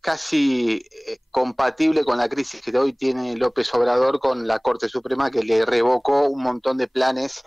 casi eh, compatible con la crisis que hoy tiene López Obrador con la Corte Suprema que le revocó un montón de planes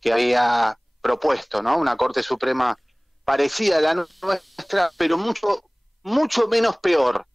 que había propuesto, ¿no? Una Corte Suprema parecida a la nuestra, pero mucho mucho menos peor,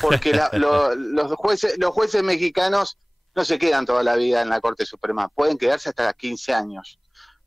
porque la- lo- los jueces los jueces mexicanos no se quedan toda la vida en la Corte Suprema, pueden quedarse hasta 15 años.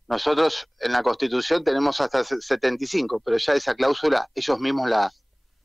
Nosotros en la Constitución tenemos hasta 75, pero ya esa cláusula ellos mismos la,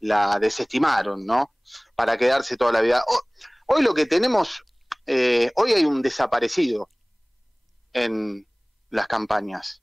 la desestimaron, ¿no? Para quedarse toda la vida. Ho- Hoy, lo que tenemos, eh, hoy hay un desaparecido en las campañas.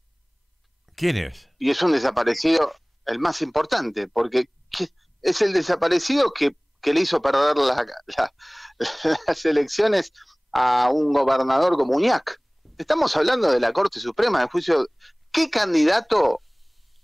¿Quién es? Y es un desaparecido el más importante, porque ¿qué- es el desaparecido que, que le hizo perder la- la- las elecciones a un gobernador como Uñac. Estamos hablando de la Corte Suprema, del juicio. ¿Qué candidato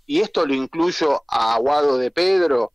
y esto lo incluyo a Aguado de Pedro,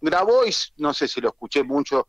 Grabois, no sé si lo escuché mucho,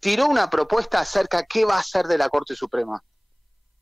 tiró una propuesta acerca de qué va a hacer de la Corte Suprema.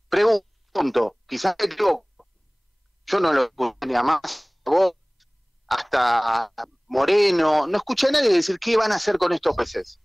Pregunto, quizás me equivoco, yo no lo escuché ni a más, vos, hasta Moreno, no escuché a nadie decir qué van a hacer con estos jueces.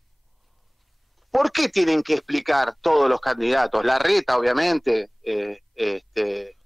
¿Por qué tienen que explicar todos los candidatos? La reta, obviamente. eh, este,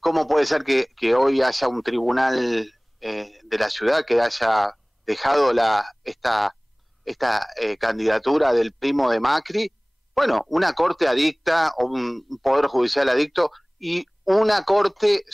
¿Cómo puede ser que, que hoy haya un tribunal eh, de la ciudad que haya dejado la, esta, esta eh, candidatura del primo de Macri? Bueno, una corte adicta o un, poder judicial adicto y una corte,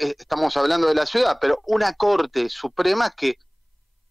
eh, estamos hablando de la ciudad, pero una corte suprema que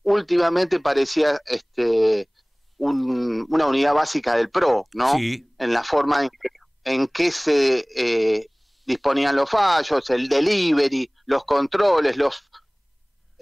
últimamente parecía este, un- una unidad básica del PRO, ¿no? Sí. En la forma en que, en que se eh, disponían los fallos, el delivery, los controles, los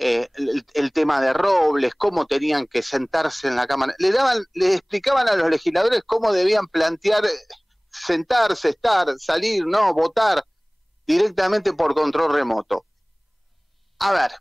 eh, el, tema de Robles, cómo tenían que sentarse en la Cámara. Le daban, le explicaban a los legisladores cómo debían plantear eh, sentarse, estar, salir, no, votar directamente por control remoto. A ver,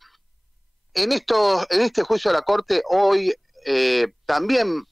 en esto, en este juicio de la Corte hoy eh, también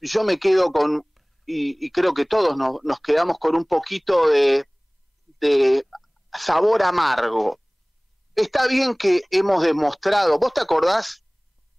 yo me quedo con, y, creo que todos nos, nos quedamos con un poquito de sabor amargo. Está bien que hemos demostrado, ¿vos te acordás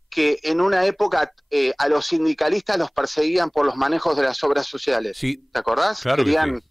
que en una época eh, a los sindicalistas los perseguían por los manejos de las obras sociales? Sí. ¿Te acordás? Claro que querían,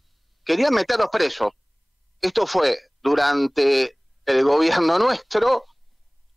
querían meterlos presos. Esto fue durante el gobierno nuestro,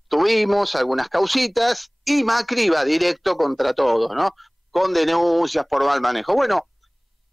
tuvimos algunas causitas y Macri iba directo contra todo, ¿no? Con denuncias por mal manejo. Bueno,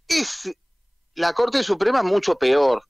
es la Corte Suprema mucho peor,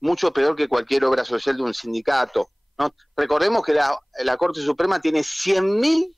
mucho peor que cualquier obra social de un sindicato. ¿no? Recordemos que la, Corte Suprema tiene 100.000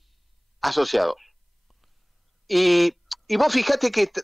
asociados. Y, vos fijate que t-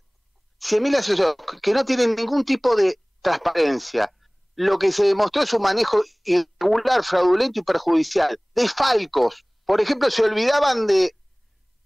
100.000 asociados que no tienen ningún tipo de transparencia. Lo que se demostró es un manejo irregular, fraudulento y perjudicial. De falcos. Por ejemplo, se olvidaban de,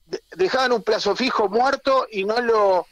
de- dejaban un plazo fijo muerto y no lo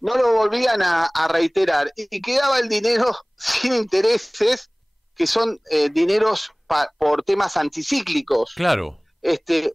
no lo volvían a, a reiterar. Y quedaba el dinero sin intereses que son eh, dineros pa- por temas anticíclicos. Claro. este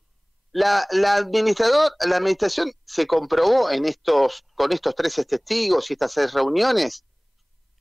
la, la administrador la administración se comprobó en estos con estos tres testigos y estas seis reuniones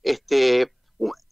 este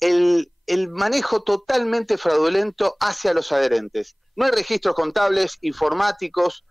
el, el manejo totalmente fraudulento hacia los adherentes. No hay registros contables informáticos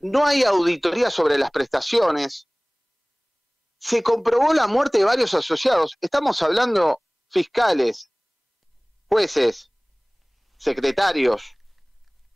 no hay auditoría sobre las prestaciones se comprobó la muerte de varios asociados. Estamos hablando fiscales jueces secretarios.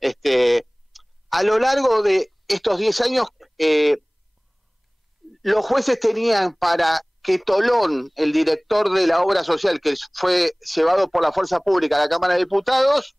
Este a lo largo de estos 10 años, eh, los jueces tenían para que Tolón, el director de la obra social que fue llevado por la fuerza pública a la Cámara de Diputados,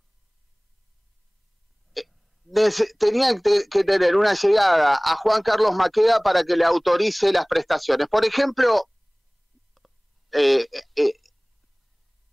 tenían te- que tener una llegada a Juan Carlos Maqueda para que le autorice las prestaciones. Por ejemplo, eh, eh,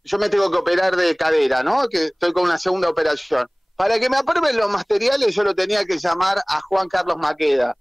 yo me tengo que operar de cadera, ¿no? Que estoy con una segunda operación. Para que me aprueben los materiales, yo lo tenía que llamar a Juan Carlos Maqueda.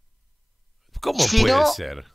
¿Cómo Si puede no- ser?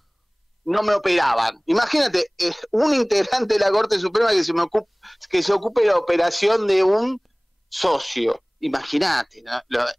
No me operaban. Imagínate, un integrante de la Corte Suprema que se, me ocup- que se ocupe la operación de un socio. Imagínate,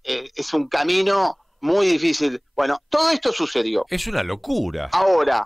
eh, es un camino muy difícil. Bueno, todo esto sucedió. Es una locura. Ahora,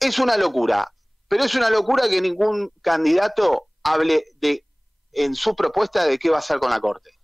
es una locura, pero es una locura que ningún candidato hable de en su propuesta de qué va a hacer con la Corte.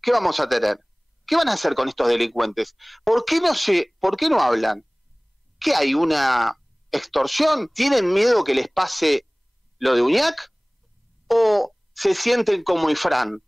¿Qué vamos a tener? ¿Qué van a hacer con estos delincuentes? ¿Por qué no se, por qué no hablan? ¿Qué hay una extorsión? ¿Tienen miedo que les pase lo de Uñac? ¿O se sienten como Ifrán?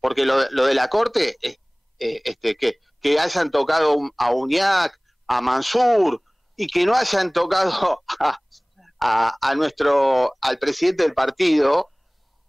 Porque lo, lo de la Corte, eh, eh, este, que, que hayan tocado a Uñac, a Mansur, y que no hayan tocado a, a- a nuestro, al presidente del partido,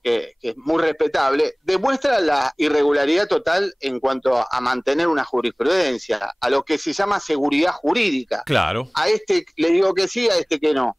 que, que es muy respetable, demuestra la irregularidad total en cuanto a, a mantener una jurisprudencia, a lo que se llama seguridad jurídica. Claro. A este le digo que sí, a este que no.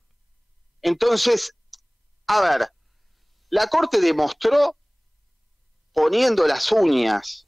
Entonces, a ver, la Corte demostró, poniendo las uñas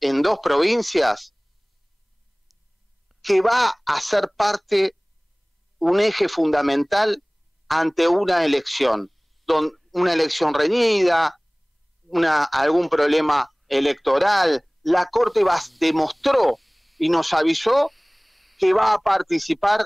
en dos provincias, que va a ser parte, un eje fundamental ante una elección, don- una elección reñida, una, algún problema electoral, la Corte vas- demostró y nos avisó que va a participar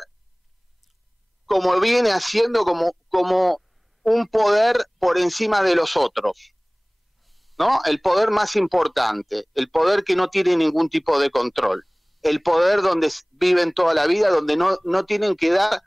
como viene haciendo como, como un poder por encima de los otros. ¿No? El poder más importante, el poder que no tiene ningún tipo de control, el poder donde viven toda la vida, donde no, no tienen que dar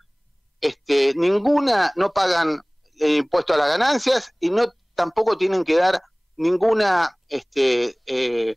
este, ninguna, no pagan eh, impuesto a las ganancias y no tampoco tienen que dar ninguna, este, eh,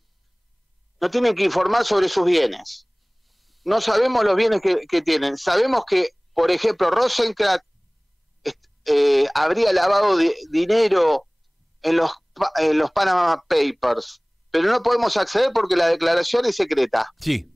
no tienen que informar sobre sus bienes. No sabemos los bienes que, tienen. Sabemos que, por ejemplo, Rosenkrantz est- eh, habría lavado di- dinero en los, en los Panama Papers, pero no podemos acceder porque la declaración es secreta. Sí.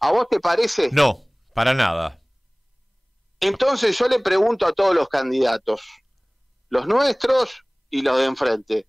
¿A vos te parece? No, para nada. Entonces yo le pregunto a todos los candidatos, los nuestros y los de enfrente,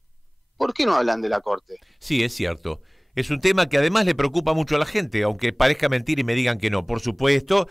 ¿por qué no hablan de la Corte? Sí, es cierto. Es un tema que además le preocupa mucho a la gente, aunque parezca mentir y me digan que no. Por supuesto,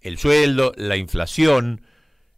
el sueldo, la inflación,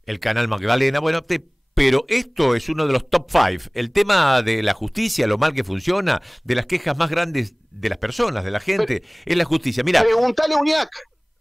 el canal Magdalena, bueno, te- pero esto es uno de los top five. El tema de la justicia, lo mal que funciona, de las quejas más grandes de las personas, de la gente, es la justicia. Mira, Preguntale a Uñac,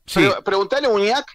Sí. pre- preguntale a Uñac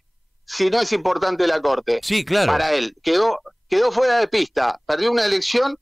si no es importante la Corte. Sí, claro. Para él, quedó, quedó fuera de pista, perdió una elección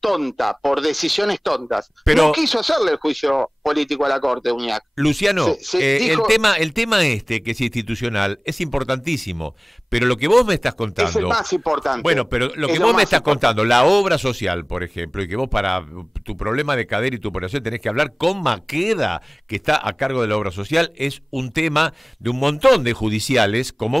tonta, por decisiones tontas. Pero- no quiso hacerle el juicio político a la Corte, Uñac. Luciano, Se- se eh, dijo- el tema, el tema este que es institucional es importantísimo, pero lo que vos me estás contando, Es el más importante. bueno, pero lo Es que lo vos me estás importante. contando, la obra social, por ejemplo, y que vos para tu problema de cadera y tu operación tenés que hablar con Maqueda, que está a cargo de la obra social, es un tema de un montón de judiciales como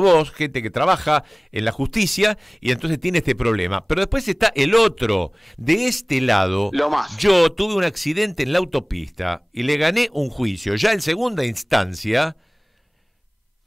vos, gente que trabaja en la justicia y entonces tiene este problema. Pero después está el otro, de este lado, Lo más. yo tuve un accidente en la autopista y le gané un juicio, ya en segunda instancia,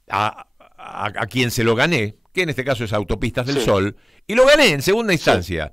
a, a- a quien se lo gané, que en este caso es Autopistas del Sí. Sol, y lo gané en segunda instancia.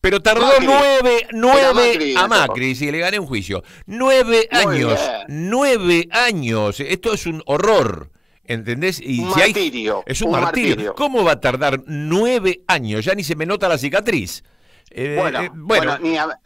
Pero tardó Macri. nueve, nueve Macri, a. Macri, sí, le gané un juicio. Nueve Muy años, bien. nueve años. Esto es un horror, ¿entendés? Y Un si hay- martirio, es un, un martirio. martirio. ¿Cómo va a tardar nueve años? Ya ni se me nota la cicatriz. Eh, Bueno, eh, bueno, ni a-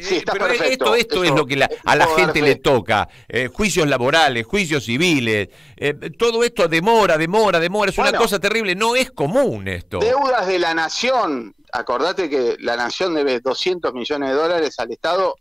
sí, está pero perfecto. esto, esto es lo que la- a la gente le toca. Eh, juicios laborales, juicios civiles. eh, todo esto demora, demora, demora. Es una cosa terrible. No es común esto. Deudas de la nación. Acordate que la nación debe 200 millones de dólares al Estado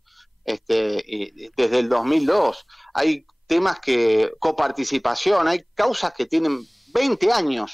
este, y- desde el 2002. Hay temas que, coparticipación, hay causas que tienen 20 años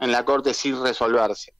en la Corte sin resolverse.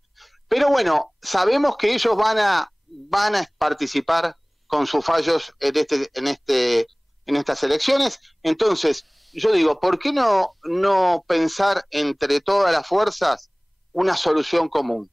Pero bueno, sabemos que ellos van a, van a participar con sus fallos en, este, en, este, en estas elecciones. Entonces, yo digo, ¿por qué no, no pensar entre todas las fuerzas una solución común?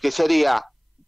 Que sería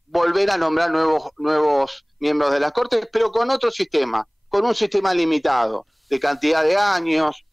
volver a nombrar nuevos, nuevos miembros de la Corte, pero con otro sistema, con un sistema limitado de cantidad de años,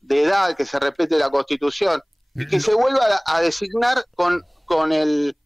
de edad, que se respete la Constitución, y que se vuelva a, a designar con, con el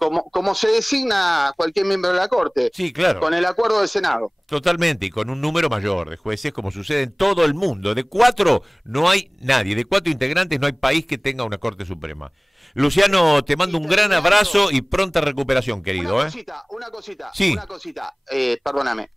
como, como se designa cualquier miembro de la Corte, Sí, claro. con el acuerdo del Senado. Totalmente, y con un número mayor de jueces, como sucede en todo el mundo. De cuatro no hay nadie, de cuatro integrantes no hay país que tenga una Corte Suprema. Luciano, te mando un gran abrazo y pronta recuperación, querido. Una ¿eh? cosita, una cosita, Sí. una cosita, eh, perdóname.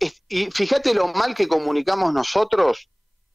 Es- y fíjate lo mal que comunicamos nosotros,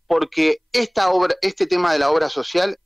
porque esta obra, este tema de la obra social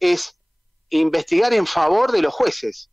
es investigar en favor de los jueces.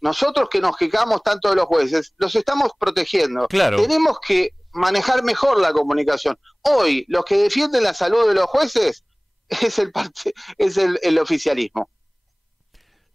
Nosotros que nos quejamos tanto de los jueces, los estamos protegiendo. Claro. Tenemos que manejar mejor la comunicación. Hoy, los que defienden la salud de los jueces es el, parte- es el, el oficialismo.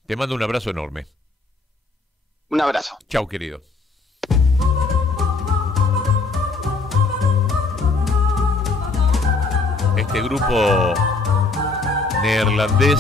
Te mando un abrazo enorme. Un abrazo. Chau, querido. Este grupo neerlandés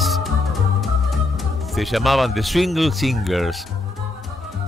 se llamaban The Swingle Singers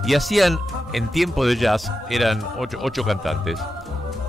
y hacían en tiempo de jazz, eran ocho, ocho cantantes,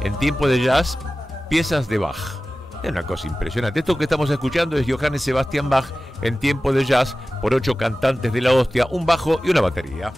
en tiempo de jazz piezas de Bach. Es una cosa impresionante. Esto que estamos escuchando es Johannes Sebastian Bach en tiempo de jazz por ocho cantantes de la hostia, un bajo y una batería.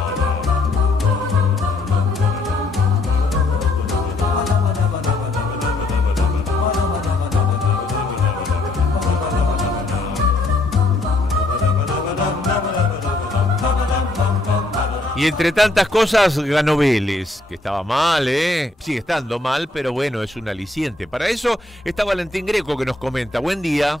Y entre tantas cosas ganó Vélez, que estaba mal, ¿eh? Sigue estando mal, pero bueno, es un aliciente. Para eso está Valentín Greco que nos comenta. Buen día.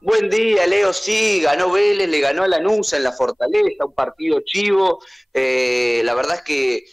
Buen día, Leo. Sí, ganó Vélez, le ganó a Lanús en la Fortaleza, un partido chivo. Eh, la verdad es que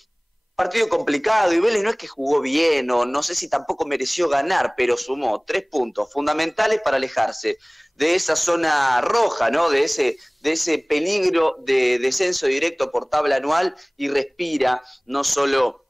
partido complicado y Vélez no es que jugó bien o no sé si tampoco mereció ganar, pero sumó tres puntos fundamentales para alejarse de esa zona roja, ¿no? De ese, de ese peligro de descenso directo por tabla anual y respira no solo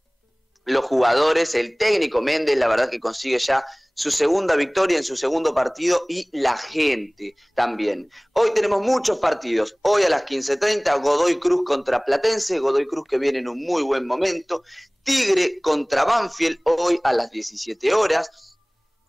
los jugadores, el técnico Méndez, la verdad que consigue ya su segunda victoria en su segundo partido y la gente también. Hoy tenemos muchos partidos. Hoy a las 15.30 Godoy Cruz contra Platense, Godoy Cruz que viene en un muy buen momento. Tigre contra Banfield hoy a las 17 horas.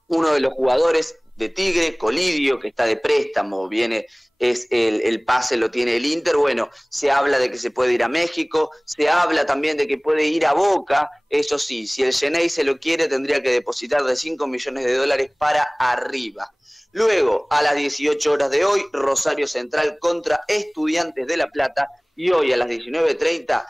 Uno de los jugadores de Tigre, Colidio, que está de préstamo, viene, es el, el, pase lo tiene el Inter, bueno, se habla de que se puede ir a México, se habla también de que puede ir a Boca, eso sí, si el Genei se lo quiere tendría que depositar de 5 millones de dólares para arriba. Luego, a las 18 horas de hoy, Rosario Central contra Estudiantes de La Plata, y hoy a las 19.30,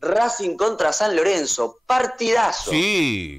Racing contra San Lorenzo, partidazo. Sí,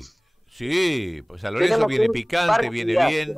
sí, pues San Lorenzo Tenemos viene picante, viene bien.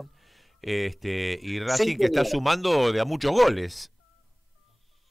Este, y Racing Sí, que está sumando de a muchos goles.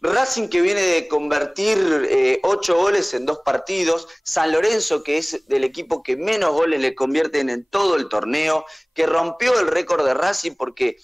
Racing que viene de convertir eh, ocho goles en dos partidos, San Lorenzo que es del equipo que menos goles le convierten en todo el torneo, que rompió el récord de Racing porque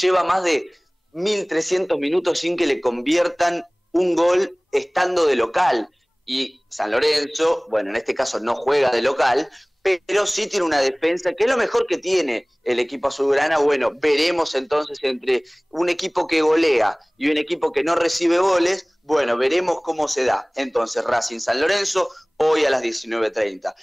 lleva más de 1.300 minutos sin que le conviertan un gol estando de local. Y San Lorenzo, bueno, en este caso no juega de local, pero sí tiene una defensa, que es lo mejor que tiene el equipo azulgrana. Bueno, veremos entonces entre un equipo que golea y un equipo que no recibe goles, bueno, veremos cómo se da. Entonces, Racing San Lorenzo, hoy a las 19.30.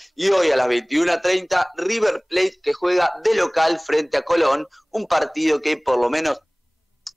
Y hoy a las 21.30, River Plate que juega de local frente a Colón, un partido que por lo menos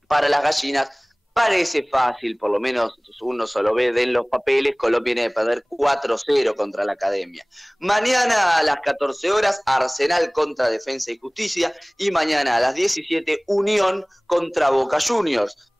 para las gallinas parece fácil, por lo menos uno solo ve en los papeles, Colón viene de perder 4-0 contra la Academia. Mañana a las 14 horas, Arsenal contra Defensa y Justicia, y mañana a las 17, Unión contra Boca Juniors.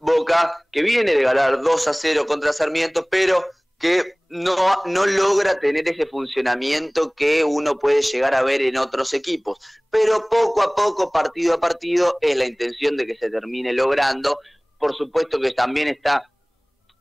Boca que viene de ganar 2 a 0 contra Sarmiento, pero que no, no logra tener ese funcionamiento que uno puede llegar a ver en otros equipos. Pero poco a poco, partido a partido, es la intención de que se termine logrando. Por supuesto que también está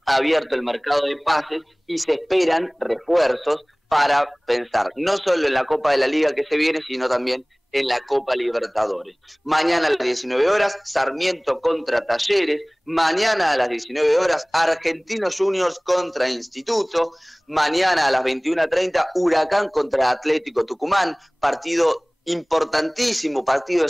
abierto el mercado de pases y se esperan refuerzos para pensar no solo en la Copa de la Liga que se viene, sino también en la Copa Libertadores. Mañana a las 19 horas, Sarmiento contra Talleres. Mañana a las 19 horas, Argentinos Juniors contra Instituto. Mañana a las 21.30, Huracán contra Atlético Tucumán. Partido importantísimo, partido de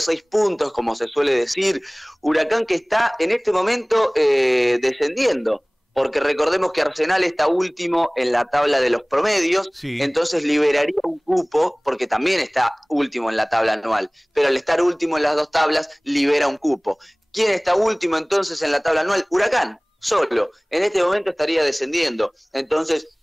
seis puntos, como se suele decir. Huracán que está en este momento eh, descendiendo porque recordemos que Arsenal está último en la tabla de los promedios, entonces liberaría un cupo, porque también está último en la tabla anual, pero al estar último en las dos tablas, libera un cupo. ¿Quién está último entonces en la tabla anual? Huracán, solo. En este momento estaría descendiendo. Entonces,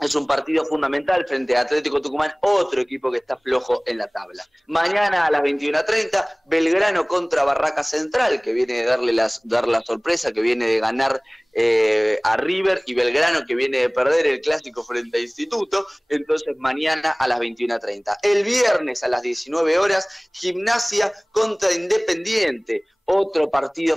es un partido fundamental frente a Atlético Tucumán, otro equipo que está flojo en la tabla. Mañana a las 21.30, Belgrano contra Barraca Central, que viene de darle las, dar la sorpresa, que viene de ganar eh, a River, y Belgrano que viene de perder el clásico frente a Instituto. Entonces, mañana a las 21.30. El viernes a las 19 horas, Gimnasia contra Independiente, otro partido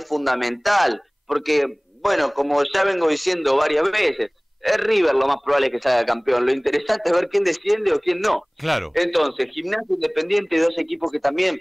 fundamental, porque, bueno, como ya vengo diciendo varias veces, es River lo más probable es que salga campeón. Lo interesante es ver quién desciende o quién no. Claro. Entonces, Gimnasia Independiente, dos equipos que también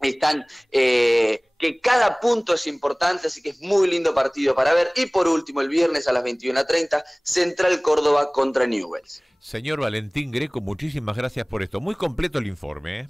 están, eh, que cada punto es importante, así que es muy lindo partido para ver. Y por último, el viernes a las 21.30, Central Córdoba contra Newells. Señor Valentín Greco, muchísimas gracias por esto. Muy completo el informe. ¿eh?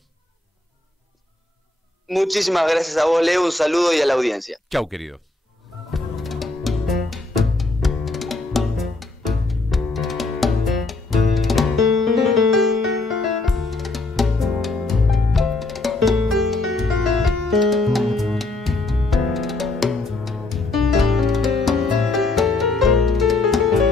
Muchísimas gracias a vos, Leo. Un saludo y a la audiencia. Chau, querido.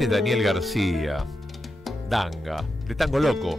Este es Daniel García, Danga, de Tango Loco.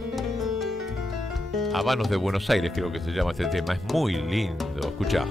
Habanos de Buenos Aires creo que se llama este tema. Es muy lindo. Escuchá.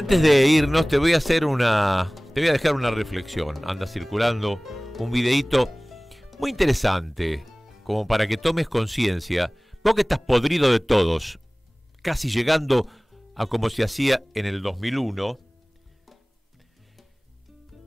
Antes de irnos te voy a hacer una, te voy a dejar una reflexión. Anda circulando un videíto muy interesante, como para que tomes conciencia. Vos que estás podrido de todos, casi llegando a como se hacía en el 2001.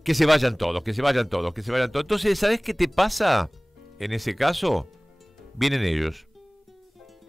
Que se vayan todos, que se vayan todos, que se vayan todos. Entonces, ¿sabes qué te pasa en ese caso? Vienen ellos.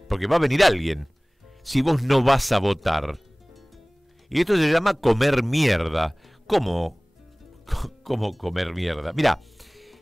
Porque va a venir alguien. Si vos no vas a votar. Y esto se llama comer mierda. ¿Cómo? ¿Cómo comer mierda? Mira,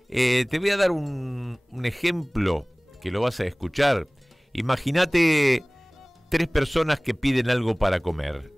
eh, te voy a dar un, ejemplo que lo vas a escuchar. Imagínate tres personas que piden algo para comer.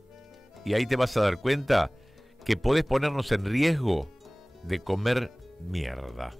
Y ahí te vas a dar cuenta que podés ponernos en riesgo de comer mierda.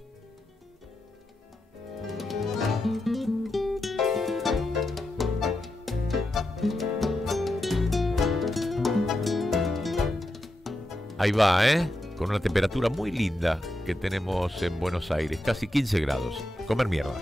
Ahí va, ¿eh? Con una temperatura muy linda que tenemos en Buenos Aires, casi 15 grados. Comer mierda.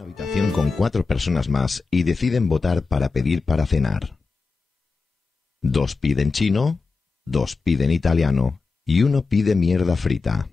habitación con cuatro personas más y deciden votar para pedir para cenar. Dos piden chino, dos piden italiano y uno pide mierda frita.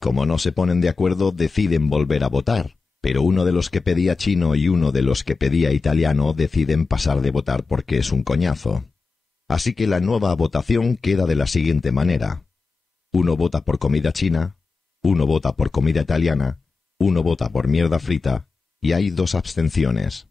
Como no se ponen de acuerdo, deciden volver a votar, pero uno de los que pedía chino y uno de los que pedía italiano deciden pasar de votar porque es un coñazo. Así que la nueva votación queda de la siguiente manera. Uno vota por comida china, uno vota por comida italiana, uno vota por mierda frita y hay dos abstenciones.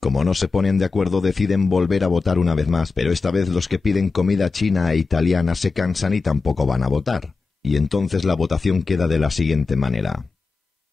Como no se ponen de acuerdo, deciden volver a votar una vez más, pero esta vez los que piden comida china e italiana se cansan y tampoco van a votar. Y entonces la votación queda de la siguiente manera.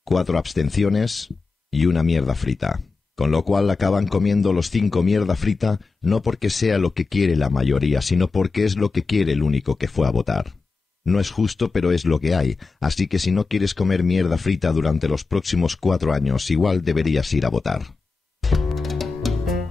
Cuatro abstenciones y una mierda frita. Con lo cual acaban comiendo los cinco mierda frita no porque sea lo que quiere la mayoría, sino porque es lo que quiere el único que fue a votar. No es justo, pero es lo que hay, así que si no quieres comer mierda frita durante los próximos cuatro años, igual deberías ir a votar.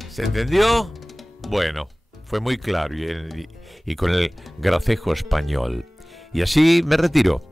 ¿Se entendió? Bueno, fue muy claro y, con el gracejo español. Y así me retiro.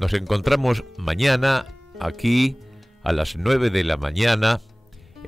Nos encontramos mañana aquí a las 9 de la mañana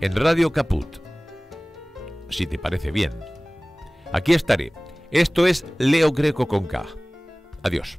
en Radio Caput. Si te parece bien. Aquí estaré. Esto es Leo Greco con K. Adiós.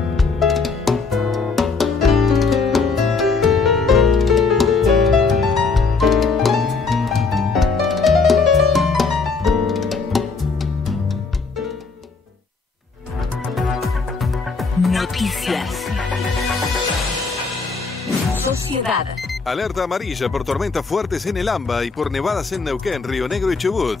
Alerta amarilla por tormentas fuertes en el AMBA y por nevadas en Neuquén, Río Negro y Chubut.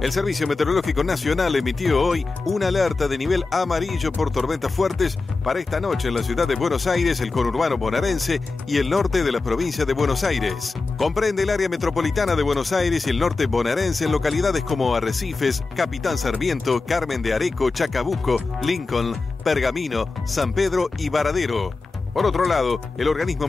El Servicio Meteorológico Nacional emitió hoy una alerta de nivel amarillo por tormentas fuertes para esta noche en la ciudad de Buenos Aires, el conurbano bonaerense y el norte de la provincia de Buenos Aires. Comprende el área metropolitana de Buenos Aires y el norte bonaerense en localidades como Arrecifes, Capitán Sarmiento, Carmen de Areco, Chacabuco, Lincoln, Pergamino, San Pedro y Varadero. Por otro lado, el organismo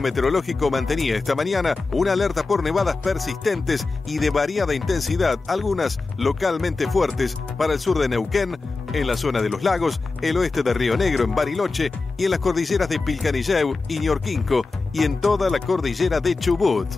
meteorológico mantenía esta mañana una alerta por nevadas persistentes y de variada intensidad, algunas localmente fuertes, para el sur de Neuquén, en la zona de los lagos, el oeste de Río Negro, en Bariloche, y en las cordilleras de Pilcanilleu y Ñorquinco, y en toda la cordillera de Chubut.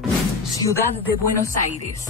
Ciudad de Buenos Aires.